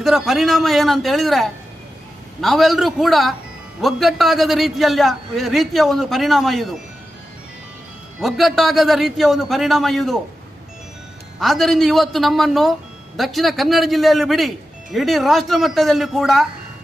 ಇದರ ಪರಿಣಾಮ ಏನಂತ ಹೇಳಿದರೆ ನಾವೆಲ್ಲರೂ ಕೂಡ ಒಗ್ಗಟ್ಟಾಗದ ರೀತಿಯಲ್ಲಿ, ರೀತಿಯ ಒಂದು ಪರಿಣಾಮ ಇದು. ಒಗ್ಗಟ್ಟಾಗದ ರೀತಿಯ ಒಂದು ಪರಿಣಾಮ ಇದು. ಆದ್ದರಿಂದ ಇವತ್ತು ನಮ್ಮನ್ನು ದಕ್ಷಿಣ ಕನ್ನಡ ಜಿಲ್ಲೆಯಲ್ಲಿ ಬಿಡಿ, ಇಡೀ ರಾಷ್ಟ್ರ ಮಟ್ಟದಲ್ಲಿ ಕೂಡ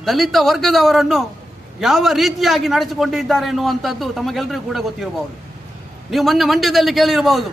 ದಲಿತ ವರ್ಗದವರನ್ನು ಯಾವ ರೀತಿಯಾಗಿ ನಡೆಸಿಕೊಂಡಿದ್ದಾರೆ ಎನ್ನುವಂಥದ್ದು ತಮಗೆಲ್ಲರಿಗೂ ಕೂಡ ಗೊತ್ತಿರಬಹುದು. ನೀವು ಮೊನ್ನೆ ಮಂಡ್ಯದಲ್ಲಿ ಕೇಳಿರಬಹುದು.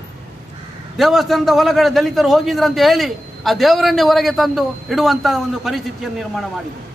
ದೇವಸ್ಥಾನದ ಹೊಲಗಡೆ ದಲಿತರು ಹೋಗಿದ್ರಂತ ಹೇಳಿ ಆ ದೇವರನ್ನೇ ಹೊರಗೆ ತಂದು ಇಡುವಂಥ ಒಂದು ಪರಿಸ್ಥಿತಿಯನ್ನು ನಿರ್ಮಾಣ ಮಾಡಿದೆ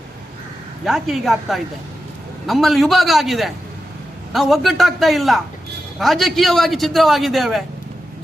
ಯಾಕೆ ಹೀಗೆ ಆಗ್ತಾ ಇದೆ? ನಮ್ಮಲ್ಲಿ ವಿಭಾಗ ಆಗಿದೆ. ನಾವು ಒಗ್ಗಟ್ಟಾಗ್ತಾ ಇಲ್ಲ. ರಾಜಕೀಯವಾಗಿ ಛಿದ್ರವಾಗಿದ್ದೇವೆ.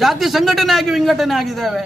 ಜಾತಿ ಸಂಘಟನೆ ಆಗಿ ವಿಂಗಡಣೆ ಆಗಿದ್ದೇವೆ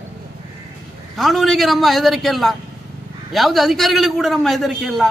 ಕಾನೂನಿಗೆ ನಮ್ಮ ಹೆದರಿಕೆ ಇಲ್ಲ. ಯಾವುದೇ ಅಧಿಕಾರಿಗಳಿಗೂ ಕೂಡ ನಮ್ಮ ಹೆದರಿಕೆ ಇಲ್ಲ.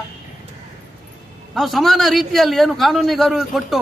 ನಾವು ಸಮಾನ ರೀತಿಯಲ್ಲಿ ಏನು ಕಾನೂನಿಗರು ಕೊಟ್ಟು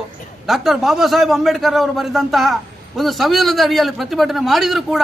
ಡಾಕ್ಟರ್ ಬಾಬಾ ಸಾಹೇಬ್ ಅಂಬೇಡ್ಕರ್ ಅವರು ಬರೆದಂತಹ ಒಂದು ಸಂವಿಧಾನದ ಅಡಿಯಲ್ಲಿ ಪ್ರತಿಭಟನೆ ಮಾಡಿದರೂ ಕೂಡ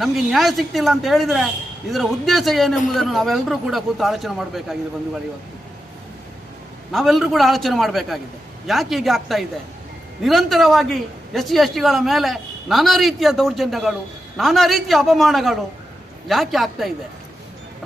ನಮಗೆ ನ್ಯಾಯ ಸಿಗ್ತಿಲ್ಲ ಅಂತ ಹೇಳಿದರೆ ಇದರ ಉದ್ದೇಶ ಏನೆಂಬುದನ್ನು ನಾವೆಲ್ಲರೂ ಕೂಡ ಕೂತು ಆಲೋಚನೆ ಮಾಡಬೇಕಾಗಿದೆ ಬಂಧುಗಳು ಇವತ್ತು. ನಾವೆಲ್ಲರೂ ಕೂಡ ಆಲೋಚನೆ ಮಾಡಬೇಕಾಗಿದೆ. ಯಾಕೆ ಹೀಗೆ ಆಗ್ತಾ ಇದೆ? ನಿರಂತರವಾಗಿ ಎಸ್ ಸಿ, ಎಸ್ ಟಿಗಳ ಮೇಲೆ ನಾನಾ ರೀತಿಯ ದೌರ್ಜನ್ಯಗಳು, ನಾನಾ ರೀತಿಯ ಅಪಮಾನಗಳು ಯಾಕೆ ಆಗ್ತಾ ಇದೆ?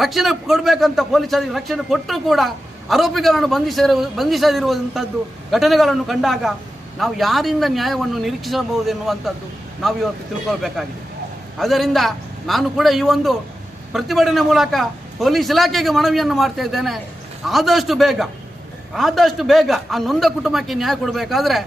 ರಕ್ಷಣೆ ಕೊಡಬೇಕಂತ ಪೊಲೀಸರಿಗೆ ರಕ್ಷಣೆ ಕೊಟ್ಟರೂ ಕೂಡ ಆರೋಪಿಗಳನ್ನು ಬಂಧಿಸಿರುವ ಬಂಧಿಸದಿರುವಂಥದ್ದು ಘಟನೆಗಳನ್ನು ಕಂಡಾಗ ನಾವು ಯಾರಿಂದ ನ್ಯಾಯವನ್ನು ನಿರೀಕ್ಷಿಸಬಹುದು ಎನ್ನುವಂಥದ್ದು ನಾವು ಇವತ್ತು ತಿಳ್ಕೊಳ್ಬೇಕಾಗಿದೆ. ಅದರಿಂದ ನಾನು ಕೂಡ ಈ ಒಂದು ಪ್ರತಿಭಟನೆ ಮೂಲಕ ಪೊಲೀಸ್ ಇಲಾಖೆಗೆ ಮನವಿಯನ್ನು ಮಾಡ್ತಾ ಇದ್ದೇನೆ. ಆದಷ್ಟು ಬೇಗ ಆದಷ್ಟು ಬೇಗ ಆ ನೊಂದ ಕುಟುಂಬಕ್ಕೆ ನ್ಯಾಯ ಕೊಡಬೇಕಾದ್ರೆ,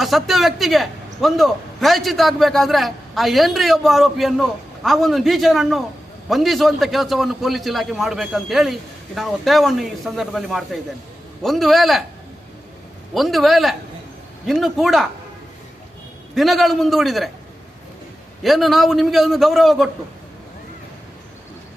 ಆ ಸತ್ಯ ವ್ಯಕ್ತಿಗೆ ಒಂದು ಪ್ರಾಯಶ್ಚಿತ ಆಗಬೇಕಾದ್ರೆ, ಆ ಏನ್ರಿ ಒಬ್ಬ ಆರೋಪಿಯನ್ನು, ಆ ಒಂದು ನೀಚನನ್ನು ಬಂಧಿಸುವಂಥ ಕೆಲಸವನ್ನು ಪೊಲೀಸ್ ಇಲಾಖೆ ಮಾಡಬೇಕಂತ ಹೇಳಿ ನಾನು ಒತ್ತಾಯವನ್ನು ಈ ಸಂದರ್ಭದಲ್ಲಿ ಮಾಡ್ತಾ ಇದ್ದೇನೆ. ಒಂದು ವೇಳೆ ಒಂದು ವೇಳೆ ಇನ್ನು ಕೂಡ ದಿನಗಳು ಮುಂದೂಡಿದರೆ, ಏನು ನಾವು ನಿಮಗೆ ಒಂದು ಗೌರವ ಕೊಟ್ಟು,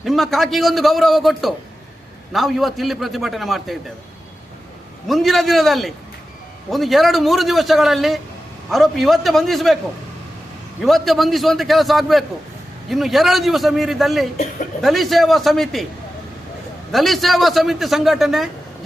ನಿಮ್ಮ ಕಾಕಿಗೊಂದು ಗೌರವ ಕೊಟ್ಟು ನಾವು ಇವತ್ತು ಇಲ್ಲಿ ಪ್ರತಿಭಟನೆ ಮಾಡ್ತಾ ಇದ್ದೇವೆ. ಮುಂದಿನ ದಿನದಲ್ಲಿ, ಒಂದು ಎರಡು ಮೂರು ದಿವಸಗಳಲ್ಲಿ ಆರೋಪಿ ಇವತ್ತೇ ಬಂಧಿಸಬೇಕು. ಇವತ್ತೇ ಬಂಧಿಸುವಂಥ ಕೆಲಸ ಆಗಬೇಕು. ಇನ್ನು ಎರಡು ದಿವಸ ಮೀರಿದಲ್ಲಿ ದಲಿತ ಸೇವಾ ಸಮಿತಿ, ದಲಿತ ಸೇವಾ ಸಮಿತಿ ಸಂಘಟನೆ,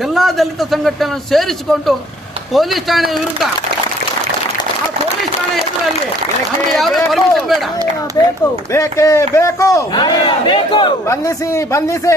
ಎಲ್ಲ ದಲಿತ ಸಂಘಟನೆ ಸೇರಿಸಿಕೊಂಡು ಪೊಲೀಸ್ ಠಾಣೆ ವಿರುದ್ಧ ಎದುರಲ್ಲಿ ನಮ್ಗೆ ಯಾವುದೇ ಪರ್ಮಿಷನ್ ಬೇಡ. ಬೇಕೇ. ಬೇಕು ಬಂಧಿಸಿ ಬಂಧಿಸಿ.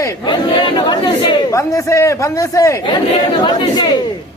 ಬಂಧಿಸಿ. ಬಂಧಿಸಿ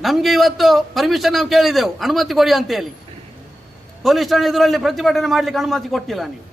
ನಮ್ಗೆ ಇವತ್ತು ಪರ್ಮಿಷನ್ ನಾವು ಕೇಳಿದೆವು. ಅನುಮತಿ ಕೊಡಿ ಅಂತ ಹೇಳಿ ಪೊಲೀಸ್ ಠಾಣೆ ಇದರಲ್ಲಿ ಪ್ರತಿಭಟನೆ ಮಾಡ್ಲಿಕ್ಕೆ ಅನುಮತಿ ಕೊಟ್ಟಿಲ್ಲ ನೀವು.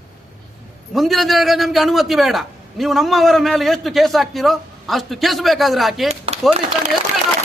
ಮುಂದಿನ ದಿನಗಳಲ್ಲಿ ನಮಗೆ ಅನುಮತಿ ಬೇಡ. ನೀವು ನಮ್ಮವರ ಮೇಲೆ ಎಷ್ಟು ಕೇಸ್ ಹಾಕ್ತಿರೋ ಅಷ್ಟು ಕೇಸ್ ಬೇಕಾದ್ರೆ ಹಾಕಿ ಪೊಲೀಸ್ ಠಾಣೆ ಎದುರೇ ನಾವು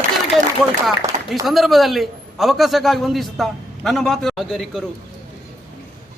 ಎಚ್ಚರಿಕೆಯನ್ನು ಕೊಡುತ್ತಾ ಈ ಸಂದರ್ಭದಲ್ಲಿ ಅವಕಾಶಕ್ಕಾಗಿ ವಂದಿಸುತ್ತಾ ನನ್ನ ಮಾತು ನಾಗರಿಕರು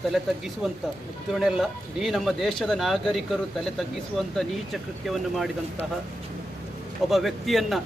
ತಲೆ ತಗ್ಗಿಸುವಂಥ ಉತ್ತೀರ್ಣೆಲ್ಲ. ಈ ನಮ್ಮ ದೇಶದ ನಾಗರಿಕರು ತಲೆ ತಗ್ಗಿಸುವಂಥ ನೀಚ ಕೃತ್ಯವನ್ನು ಮಾಡಿದಂತಹ ಒಬ್ಬ ವ್ಯಕ್ತಿಯನ್ನು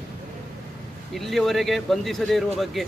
ಇಲ್ಲಿಯವರೆಗೆ ಬಂಧಿಸದೇ ಇರುವ ಬಗ್ಗೆ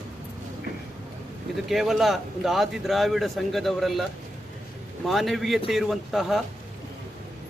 ಇದು ಕೇವಲ ಒಂದು ಆದಿ ದ್ರಾವಿಡ ಸಂಘದವರಲ್ಲ, ಮಾನವೀಯತೆ ಇರುವಂತಹ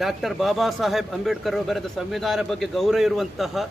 ಡಾಕ್ಟರ್ ಬಾಬಾ ಸಾಹೇಬ್ ಅಂಬೇಡ್ಕರ್ ಅವರು ಬರೆದ ಸಂವಿಧಾನ ಬಗ್ಗೆ ಗೌರವ ಇರುವಂತಹ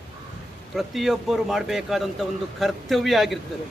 ಪ್ರತಿಯೊಬ್ಬರು ಮಾಡಬೇಕಾದಂಥ ಒಂದು ಕರ್ತವ್ಯ ಆಗಿರ್ತದೆ.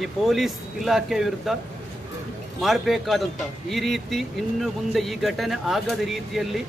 ಈ ಪೊಲೀಸ್ ಇಲಾಖೆ ವಿರುದ್ಧ ಮಾಡಬೇಕಾದಂಥ ಈ ರೀತಿ ಇನ್ನು ಮುಂದೆ ಈ ಘಟನೆ ಆಗದ ರೀತಿಯಲ್ಲಿ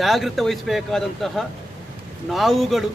ಜಾಗೃತ ವಹಿಸಬೇಕಾದಂತಹ ನಾವುಗಳು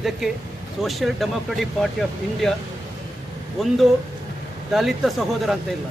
ಇದಕ್ಕೆ Social Democratic Party of India ಒಂದು ದಲಿತ ಸಹೋದರ ಅಂತ ಇಲ್ಲ.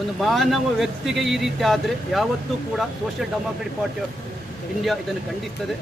ಒಂದು ಮಾನವ ವ್ಯಕ್ತಿಗೆ ಈ ರೀತಿ ಆದರೆ ಯಾವತ್ತೂ ಕೂಡ Social Democratic Party of India ಇದನ್ನು ಖಂಡಿಸ್ತದೆ.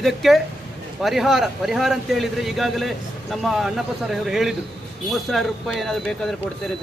ಇದಕ್ಕೆ ಪರಿಹಾರ ಪರಿಹಾರ ಅಂತ ಹೇಳಿದರೆ ಈಗಾಗಲೇ ನಮ್ಮ ಅಣ್ಣಪ್ಪ ಸರ್ ಅವರು ಹೇಳಿದರು. ಮೂವತ್ತು ಸಾವಿರ ರೂಪಾಯಿ ಏನಾದರೂ ಬೇಕಾದರೆ ಕೊಡ್ತೇನೆ ಅಂತ.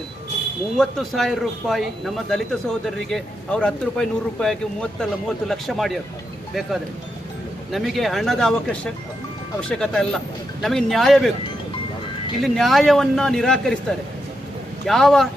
ಮೂವತ್ತು ಸಾವಿರ ರೂಪಾಯಿ ನಮ್ಮ ದಲಿತ ಸಹೋದರರಿಗೆ ಅವರು ಹತ್ತು ರೂಪಾಯಿ, ನೂರು ರೂಪಾಯಿ ಹಾಕಿ ಮೂವತ್ತಲ್ಲ, ಮೂವತ್ತು ಲಕ್ಷ ಮಾಡಿ ಬೇಕಾದರೆ. ನಮಗೆ ಹಣದ ಅವಕಾಶ, ಅವಶ್ಯಕತೆ ಇಲ್ಲ ನಮಗೆ ನ್ಯಾಯ ಬೇಕು. ಇಲ್ಲಿ ನ್ಯಾಯವನ್ನು ನಿರಾಕರಿಸ್ತಾರೆ. ಯಾವ,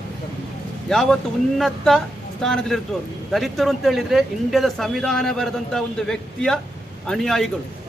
ಯಾವತ್ತು ಉನ್ನತ ಸ್ಥಾನದಲ್ಲಿರ್ತವರು. ದಲಿತರು ಅಂತ ಹೇಳಿದರೆ ಇಂಡಿಯಾದ ಸಂವಿಧಾನ ಬರೆದಂಥ ಒಂದು ವ್ಯಕ್ತಿಯ ಅನುಯಾಯಿಗಳು.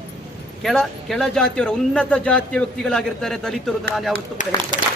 ಕೆಳ ಕೆಳ ಜಾತಿಯವರ, ಉನ್ನತ ಜಾತಿಯ ವ್ಯಕ್ತಿಗಳಾಗಿರ್ತಾರೆ ದಲಿತರು ಅಂತ ನಾನು ಯಾವತ್ತೂ ಕೂಡ ಹೇಳ್ತೇನೆ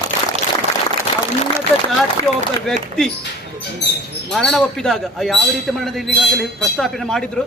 ಆ ಉನ್ನತ ಜಾತಿಯ ಒಬ್ಬ ವ್ಯಕ್ತಿ ಮರಣ ಒಪ್ಪಿದಾಗ, ಆ ಯಾವ ರೀತಿ ಮರಣದಲ್ಲಿ ಈಗಾಗಲೇ ಪ್ರಸ್ತಾಪನೆ ಮಾಡಿದ್ರು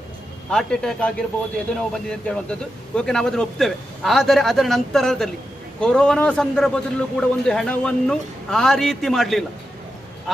ಹಾರ್ಟ್ ಅಟ್ಯಾಕ್ ಆಗಿರ್ಬೋದು, ಎದು ನೋವು ಬಂದಿದೆ ಅಂತ ಹೇಳುವಂಥದ್ದು, ಓಕೆ, ನಾವು ಅದನ್ನು ಒಪ್ತೇವೆ. ಆದರೆ ಅದರ ನಂತರದಲ್ಲಿ ಕೊರೋನಾ ಸಂದರ್ಭದಲ್ಲೂ ಕೂಡ ಒಂದು ಹೆಣವನ್ನು ಆ ರೀತಿ ಮಾಡಲಿಲ್ಲ.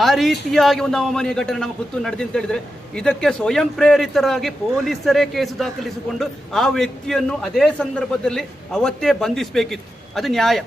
ಆ ರೀತಿಯಾಗಿ ಒಂದು ಅವಮಾನೀಯ ಘಟನೆ ನಮ್ಮ ಪುತ್ತೂರು ನಡೆದಿ ಅಂತ ಹೇಳಿದ್ರೆ ಇದಕ್ಕೆ ಸ್ವಯಂ ಪ್ರೇರಿತರಾಗಿ ಪೊಲೀಸರೇ ಕೇಸು ದಾಖಲಿಸಿಕೊಂಡು ಆ ವ್ಯಕ್ತಿಯನ್ನು ಅದೇ ಸಂದರ್ಭದಲ್ಲಿ ಅವತ್ತೇ ಬಂಧಿಸಬೇಕಿತ್ತು. ಅದು ನ್ಯಾಯ.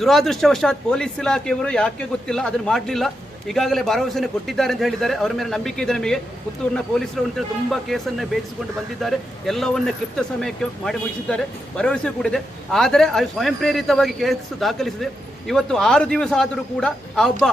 ದುರಾದೃಷ್ಟವಶಾತ್ ಪೊಲೀಸ್ ಇಲಾಖೆಯವರು ಯಾಕೆ ಗೊತ್ತಿಲ್ಲ, ಅದನ್ನು ಮಾಡಲಿಲ್ಲ. ಈಗಾಗಲೇ ಭರವಸೆಯನ್ನು ಕೊಟ್ಟಿದ್ದಾರೆ ಅಂತ ಹೇಳಿದ್ದಾರೆ. ಅವರ ಮೇಲೆ ನಂಬಿಕೆ ಇದೆ ನಮಗೆ. ಪುತ್ತೂರಿನ ಪೊಲೀಸರು ಅಂತ ತುಂಬ ಕೇಸನ್ನು ಭೇದಿಸಿಕೊಂಡು ಬಂದಿದ್ದಾರೆ. ಎಲ್ಲವನ್ನ ಕ್ಲಿಪ್ತ ಸಮಯಕ್ಕೆ ಮಾಡಿ ಮುಗಿಸಿದ್ದಾರೆ. ಭರವಸೆ ಕೂಡಿದೆ ಆದರೆ ಅದು ಸ್ವಯಂ ಪ್ರೇರಿತವಾಗಿ ಕೇಸು ದಾಖಲಿಸಿದೆ. ಇವತ್ತು ಆರು ದಿವಸ ಆದರೂ ಕೂಡ ಆ ಒಬ್ಬ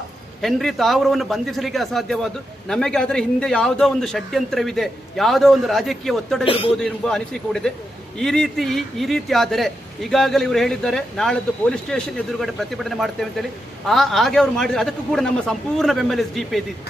ಹೆನ್ರಿ ತಾವರವನ್ನು ಬಂಧಿಸಲಿಕ್ಕೆ ಅಸಾಧ್ಯವಾದ್ದು. ನಮಗೆ ಅದರ ಹಿಂದೆ ಯಾವುದೋ ಒಂದು ಷಡ್ಯಂತ್ರವಿದೆ. ಯಾವುದೋ ಒಂದು ರಾಜಕೀಯ ಒತ್ತಡವಿರಬಹುದು ಎಂಬ ಅನಿಸಿಕೊಂಡಿದೆ ಕೂಡಿದೆ. ಈ ರೀತಿ, ಈ- ರೀತಿ ಆದರೆ ಈಗಾಗಲೇ ಇವರು ಹೇಳಿದ್ದಾರೆ, ನಾಳದ್ದು ಪೊಲೀಸ್ ಸ್ಟೇಷನ್ ಎದುರುಗಡೆ ಪ್ರತಿಭಟನೆ ಮಾಡ್ತೇವೆ ಅಂತೇಳಿ. ಆ, ಹಾಗೆ ಅವರು ಮಾಡಿದರೆ ಅದಕ್ಕೂ ಕೂಡ ನಮ್ಮ ಸಂಪೂರ್ಣ ಬೆಂಬಲ ಎಸ್ ಡಿ ಪಿ ಇದ್ದಿದ್ದು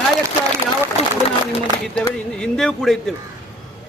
ನ್ಯಾಯಕ್ಕಾಗಿ ಯಾವತ್ತೂ ಕೂಡ ನಾವು ನಿಮ್ಮೊಂದಿಗೆ ಇದ್ದೇವೆ. ಹಿಂದೆಯೂ ಕೂಡ ಇದ್ದೇವೆ.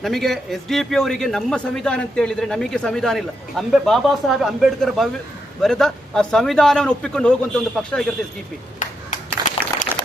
ನಮಗೆ ಎಸ್ ಡಿ ಪಿ ಅವರಿಗೆ ನಮ್ಮ ಸಂವಿಧಾನ ಅಂತ ಹೇಳಿದರೆ ನಮಗೆ ಸಂವಿಧಾನ ಇಲ್ಲ. ಅಂಬೆ, ಬಾಬಾ ಸಾಹೇಬ್ ಅಂಬೇಡ್ಕರ್ ಭವ್ಯ ಬರೆದ ಆ ಸಂವಿಧಾನವನ್ನು ಒಪ್ಪಿಕೊಂಡು ಹೋಗುವಂಥ ಒಂದು ಪಕ್ಷ ಆಗಿರುತ್ತೆ ಡಿ ಪಿ.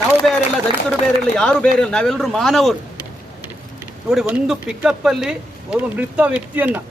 ನಾವು ಬೇರೆ ಇಲ್ಲ, ದಲಿತರು ಬೇರೆ ಇಲ್ಲ, ಯಾರು ಬೇರೆ ಇಲ್ಲ, ನಾವೆಲ್ಲರೂ ಮಾನವರು. ನೋಡಿ, ಒಂದು ಪಿಕಪ್ಪಲ್ಲಿ ಒಬ್ಬ ಮೃತ ವ್ಯಕ್ತಿಯನ್ನು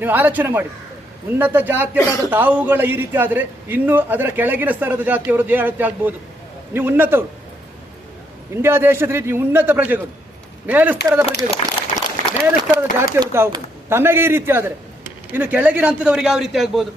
ನೀವು ಆಲೋಚನೆ ಮಾಡಿ. ಉನ್ನತ ಜಾತಿಯವರಾದ ತಾವುಗಳ ಈ ರೀತಿ ಆದರೆ ಇನ್ನು ಅದರ ಕೆಳಗಿನ ಸ್ತರದ ಜಾತಿಯವರು ದೇಹ ರೀತಿ ಆಗ್ಬೋದು? ನೀವು ಉನ್ನತವರು. ಇಂಡಿಯಾ ದೇಶದಲ್ಲಿ ನೀವು ಉನ್ನತ ಪ್ರಜೆಗಳು. ಮೇಲು ಸ್ತರದ ಪ್ರಜೆಗಳು. ಮೇಲು ಸ್ತರದ ಜಾತಿಯವರು ತಾವುಗಳು. ತಮಗೆ ಈ ರೀತಿ ಆದರೆ ಇನ್ನು ಕೆಳಗಿನ ಹಂತದವರಿಗೆ ಯಾವ ರೀತಿ ಆಗ್ಬೋದು?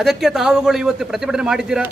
ಅದಕ್ಕೆ ತಾವುಗಳು ಇವತ್ತು ಪ್ರತಿಭಟನೆ ಮಾಡಿದ್ದೀರಾ?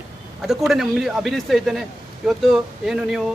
ಅದು ಕೂಡ ನಿಮ್ಮ ಅಭಿನಯಿಸ್ತಾ ಇದ್ದೇನೆ. ಇವತ್ತು ಏನು ನೀವು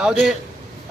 ಯಾವುದೇ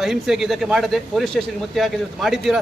ಅಹಿಂಸೆಗೆ ಇದಕ್ಕೆ ಮಾಡದೆ ಪೊಲೀಸ್ ಸ್ಟೇಷನ್ಗೆ ಮುತ್ತಿ ಹಾಕಿದ ಇವತ್ತು ಮಾಡಿದ್ದೀರಾ?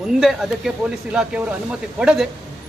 ಮುಂದೆ ಅದಕ್ಕೆ ಪೊಲೀಸ್ ಇಲಾಖೆಯವರು ಅನುಮತಿ ಕೊಡದೆ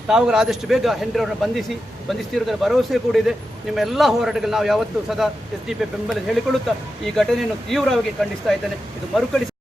ತಾವುಗಳು ಆದಷ್ಟು ಬೇಗ ಹೆಂಡ್ರಿಯವರನ್ನು ಬಂಧಿಸಿ, ಬಂಧಿಸ್ತಿರೋದರ ಭರವಸೆ ಕೂಡ ಇದೆ. ನಿಮ್ಮ ಎಲ್ಲ ಹೋರಾಟಗಳು ನಾವು ಯಾವತ್ತೂ ಸದಾ ಎಸ್ ಡಿ ಬೆಂಬಲ ಹೇಳಿಕೊಳ್ಳುತ್ತಾ ಈ ಘಟನೆಯನ್ನು ತೀವ್ರವಾಗಿ ಖಂಡಿಸ್ತಾ ಇದ್ದೇನೆ. ಇದು ಮರುಕಳಿಸಿ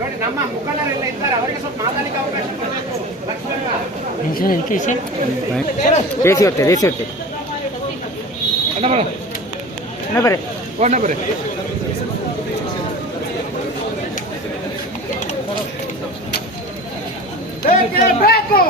ನೋಡಿ ನಮ್ಮ ಮುಖಂಡರೆಲ್ಲ ಇದ್ದಾರೆ ಅವರಿಗೆ ಸ್ವಲ್ಪ ಮಾತಾಡಲಿಕ್ಕೆ ಅವಕಾಶ ಕೊಡಬೇಕು ದೇಸಿ ಹೊತ್ತೆ ದೇಸಿ ಹೊತ್ತೆ ಅಣ್ಣ ಬರ ಅಣ್ಣ ಬರ್ರಿ ಅಣ್ಣ ಬರ್ರಿ ಬೇಕೇ ಬೇಕು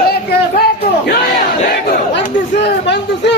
ಬೇಕೇ ಬೇಕು ಬಂಧಿಸಿ ಬಂಧಿಸಿ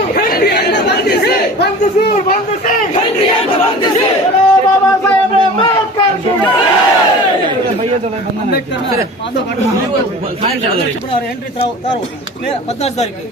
ಬಂಧಿಸಿ ಬಂಧಿಸಿ ಬರೋ ಬಾಬಾ ಸಾಹೇಬ್ ಅಂಬೇಡ್ಕರ್ ಎಂಟ್ರಿ ತಾರು ಹದಿನಾಲ್ಕು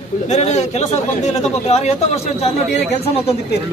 ಕೆಲಸ ಬಂದಿಲ್ಲ ಎತ್ತ ವರ್ಷ ಚಾರ್ನಟಿಯಲ್ಲಿ ಕೆಲಸ ಮಾಡ್ಕೊಂಡಿರ್ತೀರಿ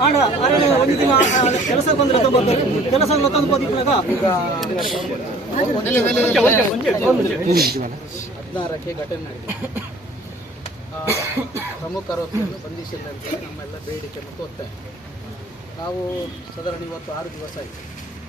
ಆಡ ಆರೇ ಒಂದು ದಿನ ಕೆಲಸ ಬಂದ್ರೆ ಕೆಲಸ ಮತ್ತೊಂದು ಹದಿನಾರಕ್ಕೆ ಘಟನೆ ನಡೆದಿದೆ ಪ್ರಮುಖ ಬಂಧಿಸಿದಂತೆ ನಮ್ಮೆಲ್ಲ ಬೇಡಿಕೆ ಮತ್ತು ಒತ್ತಾಯ ನಾವು ಸಾಧಾರಣ ಇವತ್ತು ಆರು ದಿವಸ ಆಯಿತು.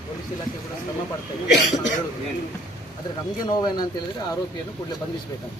ಪೊಲೀಸ್ ಇಲಾಖೆ ಕೂಡ ಶ್ರಮ ಪಡ್ತಾ ಇದೆ ಅಂತ ಆದರೆ ನಮಗೆ ನೋವೇನಂತ ಹೇಳಿದರೆ ಆರೋಪಿಯನ್ನು ಕೂಡಲೇ ಬಂಧಿಸಬೇಕಂತ.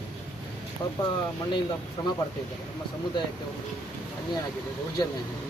ಪಾಪ ಮಣ್ಣೆಯಿಂದ ಶ್ರಮ ಪಡ್ತಾ ಇದ್ದಾರೆ. ನಮ್ಮ ಸಮುದಾಯಕ್ಕೆ ಒಂದು ಅನ್ಯಾಯ ಆಗಿದೆ, ದೌರ್ಜನ್ಯ ಆಗಿದೆ.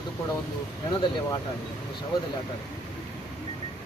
ಅದು ಕೂಡ ಒಂದು ಹೆಣದಲ್ಲಿ ಆಟ ಆಡಿದೆ, ಒಂದು ಶವದಲ್ಲಿ ಆಟ ಆಡಿದೆ.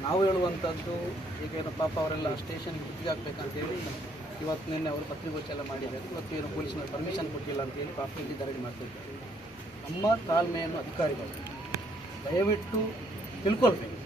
ನಾವು ಹೇಳುವಂಥದ್ದು, ಈಗ ಏನು ಪಾಪ ಅವರೆಲ್ಲ ಸ್ಟೇಷನ್ಗೆ ಗುತ್ತಿಗೆ ಹಾಕ್ಬೇಕಂತ ಹೇಳಿ, ಇವತ್ತು ನಿನ್ನೆ ಅವರು ಪತ್ರಿಕೋಚಿ ಎಲ್ಲ ಮಾಡಿದ್ದಾರೆ. ಇವತ್ತು ಏನು ಪೊಲೀಸ್ನವ್ರು ಪರ್ಮಿಷನ್ ಕೊಟ್ಟಿಲ್ಲ ಅಂತ ಹೇಳಿ ಪಾಪ ಇಲ್ಲಿ ಧರಣಿ ಮಾಡ್ತಿದ್ದಾರೆ ನಮ್ಮ ತಾಳ್ಮೆಯನ್ನು ಅಧಿಕಾರಿಗಳು ದಯವಿಟ್ಟು ತಿಳ್ಕೊಳ್ಬೇಕು.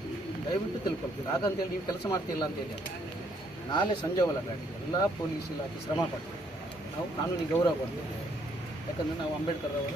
ದಯವಿಟ್ಟು ತಿಳ್ಕೊಳ್ತೀವಿ ಅದಂತೇಳಿ ನೀವು ಕೆಲಸ ಮಾಡ್ತಿಲ್ಲ ಅಂತ ಹೇಳಿ ನಾಳೆ ಸಂಜೆ ಒಳಗಡೆ ಎಲ್ಲ ಪೊಲೀಸ್ ಇಲಾಖೆ ಶ್ರಮ ಪಟ್ಟು ನಾವು ಕಾನೂನಿಗೆ ಗೌರವ ಕೊಡ್ತೇವೆ. ಯಾಕಂದರೆ ನಾವು ಅಂಬೇಡ್ಕರ್ ಅವರ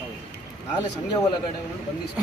ಹೌದು ನಾಳೆ ಸಂಜೆ ಒಳಗಡೆ ಅವರನ್ನು ಬಂಧಿಸ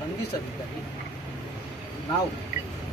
ಬಂಧಿಸದಿದ್ದಲ್ಲಿ ನಾವು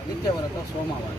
ಆದಿತ್ಯವಾರ ಅಥವಾ ಸೋಮವಾರ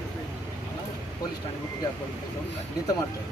ನಾವು ಪೊಲೀಸ್ ಠಾಣೆ ಮುತ್ತಿಗೆ ಹಾಕೊಂಡು ಖಂಡಿತ ಮಾಡ್ತೇವೆ.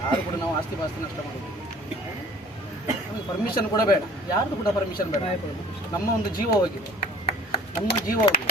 ಯಾರು ಕೂಡ ನಾವು ಆಸ್ತಿ ಪಾಸ್ತಿ ನಷ್ಟ ಮಾಡಬೇಕು ನಮಗೆ ಪರ್ಮಿಷನ್ ಕೂಡ ಬೇಡ. ಯಾರ್ದು ಕೂಡ ಪರ್ಮಿಷನ್ ಬೇಡ. ನಮ್ಮ ಒಂದು ಜೀವ ಹೋಗಿದೆ. ನಮ್ಮ ಜೀವ ಅದು.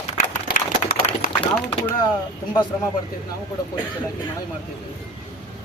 ನಾವು ಕೂಡ ತುಂಬ ಶ್ರಮ ಪಡ್ತೀವಿ, ನಾವು ಕೂಡ ಪೊಲೀಸ್ ಇಲಾಖೆ ಮನವಿ ಮಾಡ್ತಿದ್ದೀವಿ.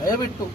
ದಯವಿಟ್ಟು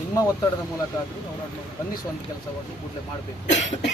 ನಿಮ್ಮ ಒತ್ತಡದ ಮೂಲಕ ಆದರೂ ಅವರನ್ನು ಬಂಧಿಸುವಂಥ ಕೆಲಸವನ್ನು ಕೂಡಲೇ ಮಾಡಬೇಕು.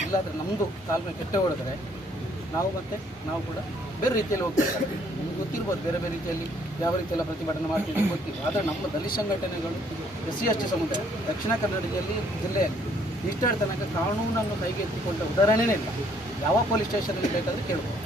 ಇಲ್ಲಾದರೆ ನಮ್ಮದು ತಾಳ್ಮೆ ಕೆಟ್ಟ ಹೊಡೆದ್ರೆ ನಾವು ಮತ್ತೆ, ನಾವು ಕೂಡ ಬೇರೆ ರೀತಿಯಲ್ಲಿ ಹೋಗ್ಬೇಕಾಗ್ತದೆ. ನಿಮ್ಗೆ ಗೊತ್ತಿರ್ಬೋದು, ಬೇರೆ ಬೇರೆ ರೀತಿಯಲ್ಲಿ ಯಾವ ರೀತಿಯೆಲ್ಲ ಪ್ರತಿಭಟನೆ ಮಾಡ್ತೀವಿ ಗೊತ್ತಿಲ್ಲ. ಆದರೆ ನಮ್ಮ ದಲಿತ ಸಂಘಟನೆಗಳು ಎಸ್ ಸಿ ಎಸ್ ಟಿ ಸಮುದಾಯ, ದಕ್ಷಿಣ ಕನ್ನಡ ಜಿಲ್ಲೆಯಲ್ಲಿ ಇಷ್ಟರ ತನಕ ಕಾನೂನನ್ನು ಕೈಗೆತ್ತಿಕೊಂಡ ಉದಾಹರಣೆನೇ ಇಲ್ಲ. ಯಾವ ಪೊಲೀಸ್ ಸ್ಟೇಷನಲ್ಲಿ ಬೇಕಾದರೆ ಕೇಳ್ಬೋದು.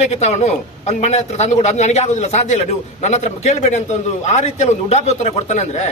ಬೇಕಿತ್ತು ಅವನು ಒಂದು ಮನೆ ಹತ್ರ ತಂದು ಕೊಡು. ಅದು ನನಗೆ ಆಗೋದಿಲ್ಲ ಸಾಧ್ಯ ಇಲ್ಲ. ನೀವು ನನ್ನ ಹತ್ರ ಕೇಳಬೇಡಿ ಅಂತ ಒಂದು ಆ ರೀತಿಯಲ್ಲಿ ಒಂದು ಉಡಾಪಿ ಉತ್ತರ ಕೊಡ್ತಾನೆ ಅಂದ್ರೆ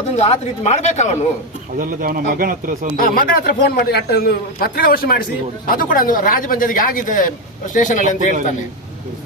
ಅದೊಂದು ಆ ರೀತಿ ಮಾಡ್ಬೇಕು ಅವನು. ಅದಲ್ಲದೆ ಅವನ ಮಗನ ಹತ್ರ ಮಗನ ಹತ್ರ ಫೋನ್ ಮಾಡಿ ಪತ್ರಿಕಾಗೋಷ್ಠಿ ಮಾಡಿಸಿ. ಅದು ಕೂಡ ಒಂದು ರಾಜ ಪಂಚಾಯತಿಗೆ ಆಗಿದೆ ಸ್ಟೇಷನ್ ಅಲ್ಲಿ ಅಂತ ಹೇಳ್ತಾನೆ.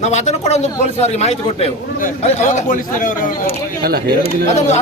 ನಾವು ಅದನ್ನು ಕೂಡ ಒಂದು ಪೊಲೀಸ್ ಅವರಿಗೆ ಮಾಹಿತಿ ಕೊಟ್ಟೆವು. ಅದನ್ನು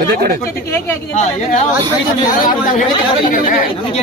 ಅದು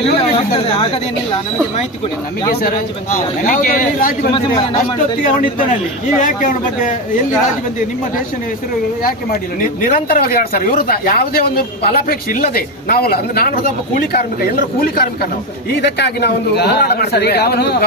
ನೋಡಿ ಆಗದೇನಿಲ್ಲ ನಮಗೆ ಮಾಹಿತಿ ಕೊಡಿ. ನಮಗೆ ಸರ್ ಅಷ್ಟೊತ್ತಿಗೆ ಅವನಿದ್ದನಲ್ಲಿ ನೀವು ಯಾಕೆ ಅವನ ಬಗ್ಗೆ ಎಲ್ಲಿ ರಾಜಿ ಬಂದಿದೆ? ನಿಮ್ಮ ಹೆಸರು ಯಾಕೆ ಮಾಡಿಲ್ಲ? ನಿರಂತರವಾಗಿ ಸರ್ ಇವರು ಯಾವುದೇ ಒಂದು ಫಲಾಪೇಕ್ಷೆ ಇಲ್ಲದೆ ನಾವಲ್ಲ ಅಂದ್ರೆ ನಾನು ಒಬ್ಬ ಕೂಲಿ ಕಾರ್ಮಿಕ ಎಲ್ಲರೂ ಕೂಲಿ ಕಾರ್ಮಿಕ ನಾವು. ಇದಕ್ಕಾಗಿ ನಾವು ಒಂದು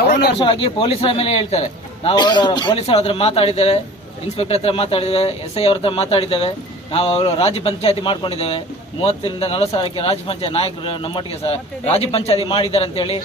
ಅವನು ವರ್ಷವಾಗಿ ಪೊಲೀಸರ ಮೇಲೆ ಹೇಳ್ತಾರೆ. ನಾವು ಅವರ ಪೊಲೀಸರ ಹತ್ರ ಮಾತಾಡಿದ್ದೇವೆ ಇನ್ಸ್ಪೆಕ್ಟರ್ ಹತ್ರ ಮಾತಾಡಿದ್ದೇವೆ ಎಸ್ ಐ ಅವ್ರ ಹತ್ರ ಮಾತಾಡಿದ್ದೇವೆ. ನಾವು ಅವರು ರಾಜ್ಯ ಪಂಚಾಯತಿ ಮಾಡ್ಕೊಂಡಿದ್ದೇವೆ. ಮೂವತ್ತರಿಂದ ನಲವತ್ತು ಸಾವಿರಕ್ಕೆ ರಾಜ್ಯ ಪಂಚಾಯತ್ ನಾಯಕರು ನಮ್ಮೊಟ್ಟಿಗೆ ಸರ್ ರಾಜ್ಯ ಪಂಚಾಯತಿ ಮಾಡಿದ್ದಾರೆ ಅಂತೇಳಿ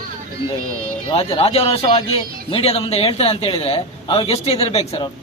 ರಾಜ್ಯ ರಾಜ ರಾಜವರೋಷವಾಗಿ ಮೀಡಿಯಾದ ಮುಂದೆ ಹೇಳ್ತಾರೆ ಅಂತ ಹೇಳಿದ್ರೆ ಅವ್ರಿಗೆ ಎಷ್ಟು ಇದಿರ್ಬೇಕು ಸರ್ ಅವ್ರು?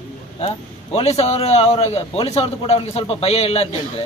ಪೊಲೀಸ್ ಅವರು ಅವರ ಪೊಲೀಸ್ ಅವ್ರದ್ದು ಕೂಡ ಅವ್ರಿಗೆ ಸ್ವಲ್ಪ ಭಯ ಇಲ್ಲ ಅಂತ ಹೇಳಿದ್ರೆ.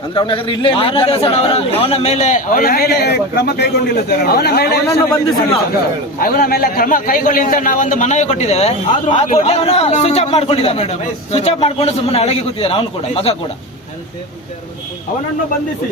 ಅವನ ಮೇಲೆ ಅವನ ಮೇಲೆ ಕ್ರಮ ಕೈಗೊಂಡಿಲ್ಲ ಅವನ ಮೇಲೆ ಅವನ ಮೇಲೆ ಕ್ರಮ ಕೈಗೊಳ್ಳಿ ಅಂತ ನಾವೊಂದು ಮನವಿ ಕೊಟ್ಟಿದ್ದೇವೆ. ಸ್ವಿಚ್ ಆಫ್ ಮಾಡ್ಕೊಂಡಿದ್ದಾನೆ ಸ್ವಿಚ್ ಆಫ್ ಮಾಡ್ಕೊಂಡು ಸುಮ್ಮನೆ ಅಡಗಿ ಕೂತಿದ್ದಾನೆ ಅವನು ಕೂಡ ಮಗ ಕೂಡ. ಅವನನ್ನು ಬಂಧಿಸಿ.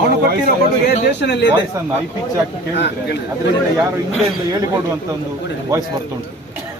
ಅವನು ಕೊಟ್ಟಿರೋ ಕೊಡುಗೆ ದೇಶದಲ್ಲಿ ಇದೆ. ಐ ಪಿಚ್ ಹಾಕಿ ಕೇಳಿದ್ರೆ ಅದರಿಂದ ಯಾರು ಹಿಂದೆಯಿಂದ ಹೇಳಿಕೊಡುವಂತ ಒಂದು ವಾಯ್ಸ್ ಬರ್ತುಂಟು.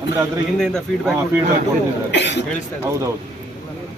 ಅಂದ್ರೆ ಅದ್ರ ಹಿಂದೆಯಿಂದ ಫೀಡ್ಬ್ಯಾಕ್ ಫೀಡ್ಬ್ಯಾಕ್ ಹೌದೌದು.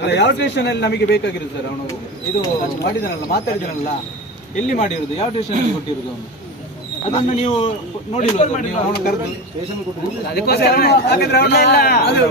ಅಲ್ಲ, ಯಾವ ಸ್ಟೇಷನ್ ಅಲ್ಲಿ ನಮಗೆ ಬೇಕಾಗಿರೋದು ಸರ್ ಅವನು ಇದು ಮಾಡಿದನಲ್ಲ ಮಾತಾಡಿದನಲ್ಲ. ಎಲ್ಲಿ ಮಾಡಿರೋದು? ಯಾವ ಸ್ಟೇಷನ್ ಅಲ್ಲಿ ಕೊಟ್ಟಿರೋದು ಅವನು? ಅದನ್ನು ನೀವು?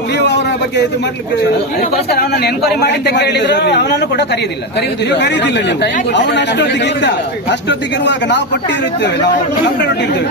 ನೀವು ಅವರ ಬಗ್ಗೆ ಇದು ಮಾಡ್ಲಿಕ್ಕೆ ಅದಕ್ಕೋಸ್ಕರ ಅವನನ್ನು ಎನ್ಕ್ವೈರಿ ಮಾಡಿ ಅಂತ ಕೇಳಿದ್ರು ಅವನನ್ನು ಕೂಡ ಕರೆಯುವುದಿಲ್ಲ. ನೀವು ಕರೀದಿಲ್ಲ ನೀವು. ಅವನು ಅಷ್ಟೊತ್ತಿಗೆ ಇದ್ದ ಅಷ್ಟೊತ್ತಿಗೆ ಇರುವಾಗ ನಾವು ಕೊಟ್ಟಿರುತ್ತೇವೆ ನಾವು ಕಂಡುಕೊಂಡಿರ್ತೇವೆ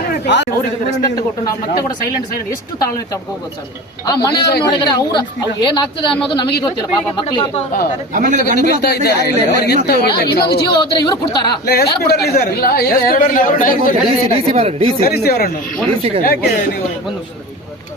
ಅವರಿಗೆ ರೆಸ್ಪೆಕ್ಟ್ ಕೊಟ್ಟು ನಾವು ಮತ್ತೆ ಕೂಡ ಸೈಲೆಂಟ್ ಸೈಲೆಂಟ್ ಎಷ್ಟು ತಾಳ್ಮೆ ತಡ್ಕೋಬಹುದು ಸರ್? ಆ ಮನೆ ನೋಡಿದ್ರೆ ಅವ್ರ ಅವ್ರು ಏನಾಗ್ತದೆ ಅನ್ನೋದು ನಮಗೆ ಗೊತ್ತಿಲ್ಲ ಪಾಪ ಮಕ್ಕಳಿಗೆ ಇನ್ನೊಂದು ಜೀವ ಹೋದ್ರೆ ಇವರು ಕೊಡ್ತಾರಾ? ಯಾಕೆ ನೀವು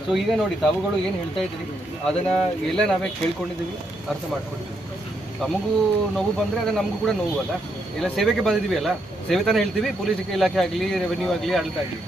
ಸೊ ಈಗ ನೋಡಿ ತಾವುಗಳು ಏನು ಹೇಳ್ತಾ ಇದ್ದೀರಿ? ಅದನ್ನ ಎಲ್ಲ ನಾವೇ ಕೇಳ್ಕೊಂಡಿದ್ದೀವಿ ಅರ್ಥ ಮಾಡ್ಕೊಂಡಿದ್ದೀವಿ. ತಮಗೂ ನೋವು ಬಂದರೆ ಅದು ನಮಗೂ ಕೂಡ ನೋವು ಅಲ್ಲ. ಎಲ್ಲ ಸೇವೆಗೆ ಬಂದಿದ್ದೀವಿ ಅಲ್ಲ. ಸೇವೆ ತಾನೇ ಹೇಳ್ತೀವಿ ಪೊಲೀಸ್ ಇಲಾಖೆ ಆಗಲಿ ರೆವೆನ್ಯೂ ಆಗಲಿ ಆಡಳಿತ ಆಗಲಿ.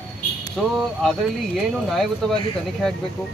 ಸೊ ಅದರಲ್ಲಿ ಏನು ನ್ಯಾಯಯುತವಾಗಿ ತನಿಖೆ ಆಗಬೇಕು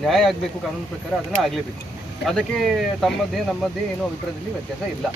ನ್ಯಾಯ ಆಗಬೇಕು ಕಾನೂನು ಪ್ರಕಾರ ಅದನ್ನು ಆಗಲೇಬೇಕು. ಅದಕ್ಕೆ ತಮ್ಮದೇ ನಮ್ಮದೇ ಏನೋ ಅಭಿಪ್ರಾಯದಲ್ಲಿ ವ್ಯತ್ಯಾಸ ಇಲ್ಲ.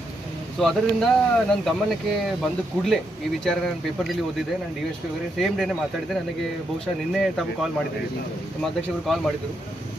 ಸೊ ಅದರಿಂದ ನನ್ನ ಗಮನಕ್ಕೆ ಬಂದ ಕೂಡಲೇ ಈ ವಿಚಾರ ನಾನು ಪೇಪರ್ನಲ್ಲಿ ಓದಿದೆ. ನಾನು ಡಿ ಎಸ್ ಪಿ ಅವರೇ ಸೇಮ್ ಡೇನೆ ಮಾತಾಡಿದೆ. ನನಗೆ ಬಹುಶಃ ನಿನ್ನೆ ತಾವು ಕಾಲ್ ಮಾಡಿದ್ದೀರಿ ನಮ್ಮ ಅಧ್ಯಕ್ಷರು ಕಾಲ್ ಮಾಡಿದರು.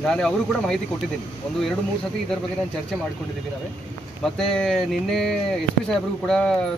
ನಾನು ಅವರು ಕೂಡ ಮಾಹಿತಿ ಕೊಟ್ಟಿದ್ದೀನಿ. ಒಂದು ಎರಡು ಮೂರು ಸತಿ ಇದರ ಬಗ್ಗೆ ನಾನು ಚರ್ಚೆ ಮಾಡ್ಕೊಂಡಿದ್ದೀವಿ ನಾವೇ. ಮತ್ತು ನಿನ್ನೆ ಎಸ್ ಪಿ ಸಾಹೇಬ್ರಿಗೂ ಕೂಡ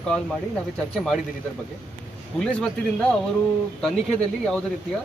ಕಾಲ್ ಮಾಡಿ ನಾವೇ ಚರ್ಚೆ ಮಾಡಿದ್ದೀವಿ ಇದರ ಬಗ್ಗೆ. ಪೊಲೀಸ್ ವತಿಯಿಂದ ಅವರು ತನಿಖೆಯಲ್ಲಿ ಯಾವುದೇ ರೀತಿಯ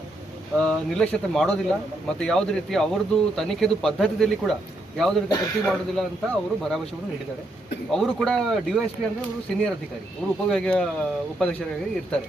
ನಿರ್ಲಕ್ಷ್ಯತೆ ಮಾಡೋದಿಲ್ಲ. ಮತ್ತು ಯಾವುದೇ ರೀತಿಯ ಅವರದ್ದು ತನಿಖೆದು ಪದ್ಧತಿಯಲ್ಲಿ ಕೂಡ ಯಾವುದೇ ರೀತಿ ಭರ್ತಿ ಮಾಡೋದಿಲ್ಲ ಅಂತ ಅವರು ಭರವಸೆಯನ್ನು ನೀಡಿದ್ದಾರೆ. ಅವರು ಕೂಡ ಡಿ ಎಸ್ ಪಿ ಅಂದರೆ ಅವರು ಸೀನಿಯರ್ ಅಧಿಕಾರಿ. ಅವರು ಉಪವಿಭಾಗ ಉಪಾಧ್ಯಕ್ಷರಾಗಿ ಇರ್ತಾರೆ.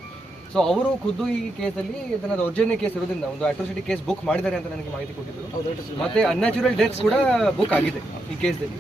ಸೊ ಅವರು ಖುದ್ದು ಈ ಕೇಸಲ್ಲಿ ಇದನ್ನ ದೌರ್ಜನ್ಯ ಕೇಸ್ ಇರೋದ್ರಿಂದ ಒಂದು ಅಟ್ರೋಸಿಟಿ ಕೇಸ್ ಬುಕ್ ಮಾಡಿದ್ದಾರೆ ಅಂತ ನನಗೆ ಮಾಹಿತಿ ಕೊಟ್ಟಿದ್ದರು ಮತ್ತೆ ಅನ್ಯಾಚುರಲ್ ಡೆತ್ಸ್ ಕೂಡ ಬುಕ್ ಆಗಿದೆ ಈ ಕೇಸ್ದಲ್ಲಿ.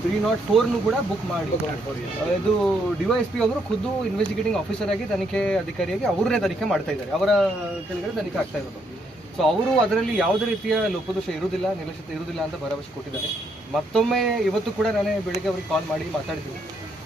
ತ್ರೀ ನಾಟ್ ಫೋರ್ನು ಕೂಡ ಬುಕ್ ಮಾಡಿ. ಇದು ಡಿ ವೈ ಎಸ್ ಪಿ ಅವರು ಖುದ್ದು ಇನ್ವೆಸ್ಟಿಗೇಟಿಂಗ್ ಆಫೀಸರ್ ಆಗಿ ತನಿಖೆ ಅಧಿಕಾರಿಯಾಗಿ ಅವರನ್ನೇ ತನಿಖೆ ಮಾಡ್ತಾ ಇದ್ದಾರೆ. ಅವರ ಕೆಳಗಡೆ ತನಿಖೆ ಆಗ್ತಾ ಇರೋದು. ಸೊ ಅವರು ಅದರಲ್ಲಿ ಯಾವುದೇ ರೀತಿಯ ಲೋಪದೋಷ ಇರುವುದಿಲ್ಲ, ನಿರ್ಲಕ್ಷ್ಯತೆ ಇರುವುದಿಲ್ಲ ಅಂತ ಭರವಸೆ ಕೊಟ್ಟಿದ್ದಾರೆ. ಮತ್ತೊಮ್ಮೆ ಇವತ್ತು ಕೂಡ ನಾನೇ ಬೆಳಿಗ್ಗೆ ಅವ್ರಿಗೆ ಕಾಲ್ ಮಾಡಿ ಮಾತಾಡಿದ್ದೀನಿ.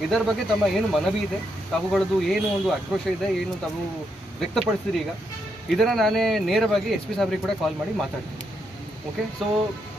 ಇದರ ಬಗ್ಗೆ ತಮ್ಮ ಏನು ಮನವಿ ಇದೆ, ತಾವುಗಳದ್ದು ಏನು ಒಂದು ಆಕ್ರೋಶ ಇದೆ, ಏನು ತಾವು ವ್ಯಕ್ತಪಡಿಸ್ತೀರಿ ಈಗ? ಇದನ್ನು ನಾನೇ ನೇರವಾಗಿ ಎಸ್ ಪಿ ಸಾಹೇಬ್ರಿಗೆ ಕೂಡ ಕಾಲ್ ಮಾಡಿ ಮಾತಾಡ್ತೀನಿ. ಓಕೆ ಸೊ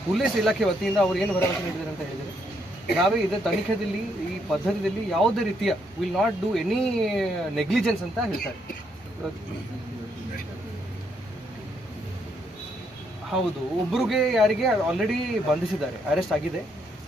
ಪೊಲೀಸ್ ಇಲಾಖೆ ವತಿಯಿಂದ ಅವ್ರು ಏನು ಭರವಸೆ ನೀಡಿದ್ದಾರೆ ಅಂತ ಹೇಳಿದರೆ, ನಾವೇ ಇದೇ ತನಿಖೆಯಲ್ಲಿ, ಈ ಪದ್ಧತಿಯಲ್ಲಿ ಯಾವುದೇ ರೀತಿಯ will not do any negligence ಅಂತ ಹೇಳ್ತಾರೆ. ಹೌದು ಒಬ್ರಿಗೆ ಯಾರಿಗೆ ಆಲ್ರೆಡಿ ಬಂಧಿಸಿದ್ದಾರೆ ಅರೆಸ್ಟ್ ಆಗಿದೆ.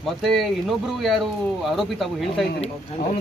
ಮತ್ತೆ ಇನ್ನೊಬ್ರು ಯಾರು ಆರೋಪಿ ತಾವು ಹೇಳ್ತಾ ಇದ್ರಿ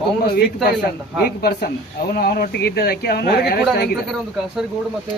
ಅವ್ನು ಸಿಗ್ತಾ ಇಲ್ಲ ಅಂತ ಹಾ. ವೀಕ್ ಪರ್ಸನ್ ಅವನು ಇದ್ದದಕ್ಕೆ ಅವನು ನನ್ನ ಆಗಿದೆ. ಒಂದು ಕಾಸರಗೋಡು ಮತ್ತೆ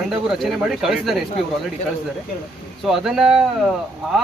ತಂಡವು ರಚನೆ ಮಾಡಿ ಕಳಿಸಿದ್ದಾರೆ ಎಸ್ ಪಿ ಅವರು ಆಲ್ರೆಡಿ ಕಳಿಸಿದ್ದಾರೆ. ಸೊ ಅದನ್ನ ಆ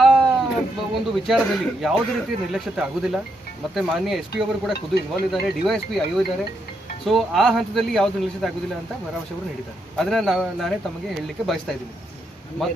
ಒಂದು ವಿಚಾರದಲ್ಲಿ ಯಾವುದೇ ರೀತಿ ನಿರ್ಲಕ್ಷ್ಯತೆ ಆಗುದಿಲ್ಲ. ಮತ್ತೆ ಮಾನ್ಯ ಎಸ್ ಪಿ ಅವರು ಕೂಡ ಖುದ್ದು ಇನ್ವಾಲ್ವ್ ಇದ್ದಾರೆ ಡಿವೈಎಸ್ಪಿ ಐಒ ಇದ್ದಾರೆ. ಸೊ ಆ ಹಂತದಲ್ಲಿ ಯಾವ್ದು ಆಗುದಿಲ್ಲ ಅಂತ ಭರವಸೆ ಅವರು ನೀಡಿದ್ದಾರೆ. ಅದನ್ನ ನಾನೇ ತಮಗೆ ಹೇಳಲಿಕ್ಕೆ ಬಯಸ್ತಾ ಇದ್ದೀನಿ.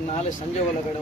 ನಾಳೆ ಸಂಜೆ ಒಳಗಡೆ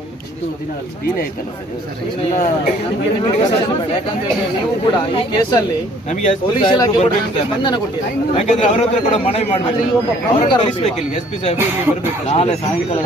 ಯಾಕಂದ್ರೆ ನೀವು ಕೂಡ ಈ ಕೇಸಲ್ಲಿ ನಮಗೆ ಪೊಲೀಸ್ ಇಲಾಖೆ ಕೂಡ ನಮ್ಗೆ ಸ್ಪಂದನೆ ಕೊಟ್ಟಿದೆ ಯಾಕಂದ್ರೆ ಅವ್ರ ಹತ್ರ ಕೂಡ ಮನವಿ ಮಾಡಬೇಕು. ಅವ್ರನ್ನ ಕಳಿಸ್ಬೇಕು ಇಲ್ಲಿ ಎಸ್ ಪಿ ಸಾಹೇಬ್ ಇಲ್ಲಿ ಬರಬೇಕು. ನಾಳೆ ಸಾಯಂಕಾಲ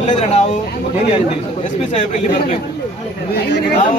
ಇಲ್ಲದ್ರೆ ನಾವು ಎಸ್ ಪಿ ಸಾಹೇಬ್ ಇಲ್ಲಿ ಬರಬೇಕು. ನಾವು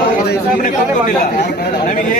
ನಮಗೆ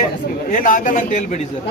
ಏನಾಗಲ್ಲ ಅಂತ ಹೇಳ್ಬೇಡಿ ಸರ್.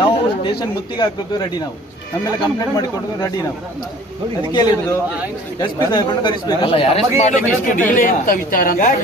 ನಾವು ಸ್ಟೇಷನ್ ಮುತ್ತಿಗೆ ಹಾಕ್ಬೇಕು ರೆಡಿ ನಾವು. ನಮ್ಮೆಲ್ಲ ಕಂಪ್ಲೇಂಟ್ ಮಾಡಿಕೊಂಡು ರೆಡಿ ನಾವು. ಅದಕ್ಕೆ ಹೇಳಿದ್ರು. ಎಸ್ ಪಿ ಕರೆಸ್ಬೇಕು.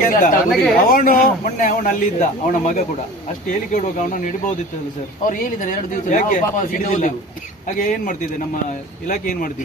ಅಂತ ಅವನು ಮೊನ್ನೆ ಅವನು ಅಲ್ಲಿ ಇದ್ದ ಅವನ ಮಗ ಕೂಡ. ಅಷ್ಟು ಹೇಳಿ ಕೇಳುವಾಗ ಅವನನ್ನು ಇಡಬಹುದಿತ್ತು ಸರ್. ಅವ್ರು ಹೇಳಿದ್ದಾರೆ ಎರಡು ದಿವಸ. ಹಾಗೆ ಏನ್ ಮಾಡ್ತಿದೆ ನಮ್ಮ ಇಲಾಖೆ ಏನ್ ಮಾಡ್ತಿದೆ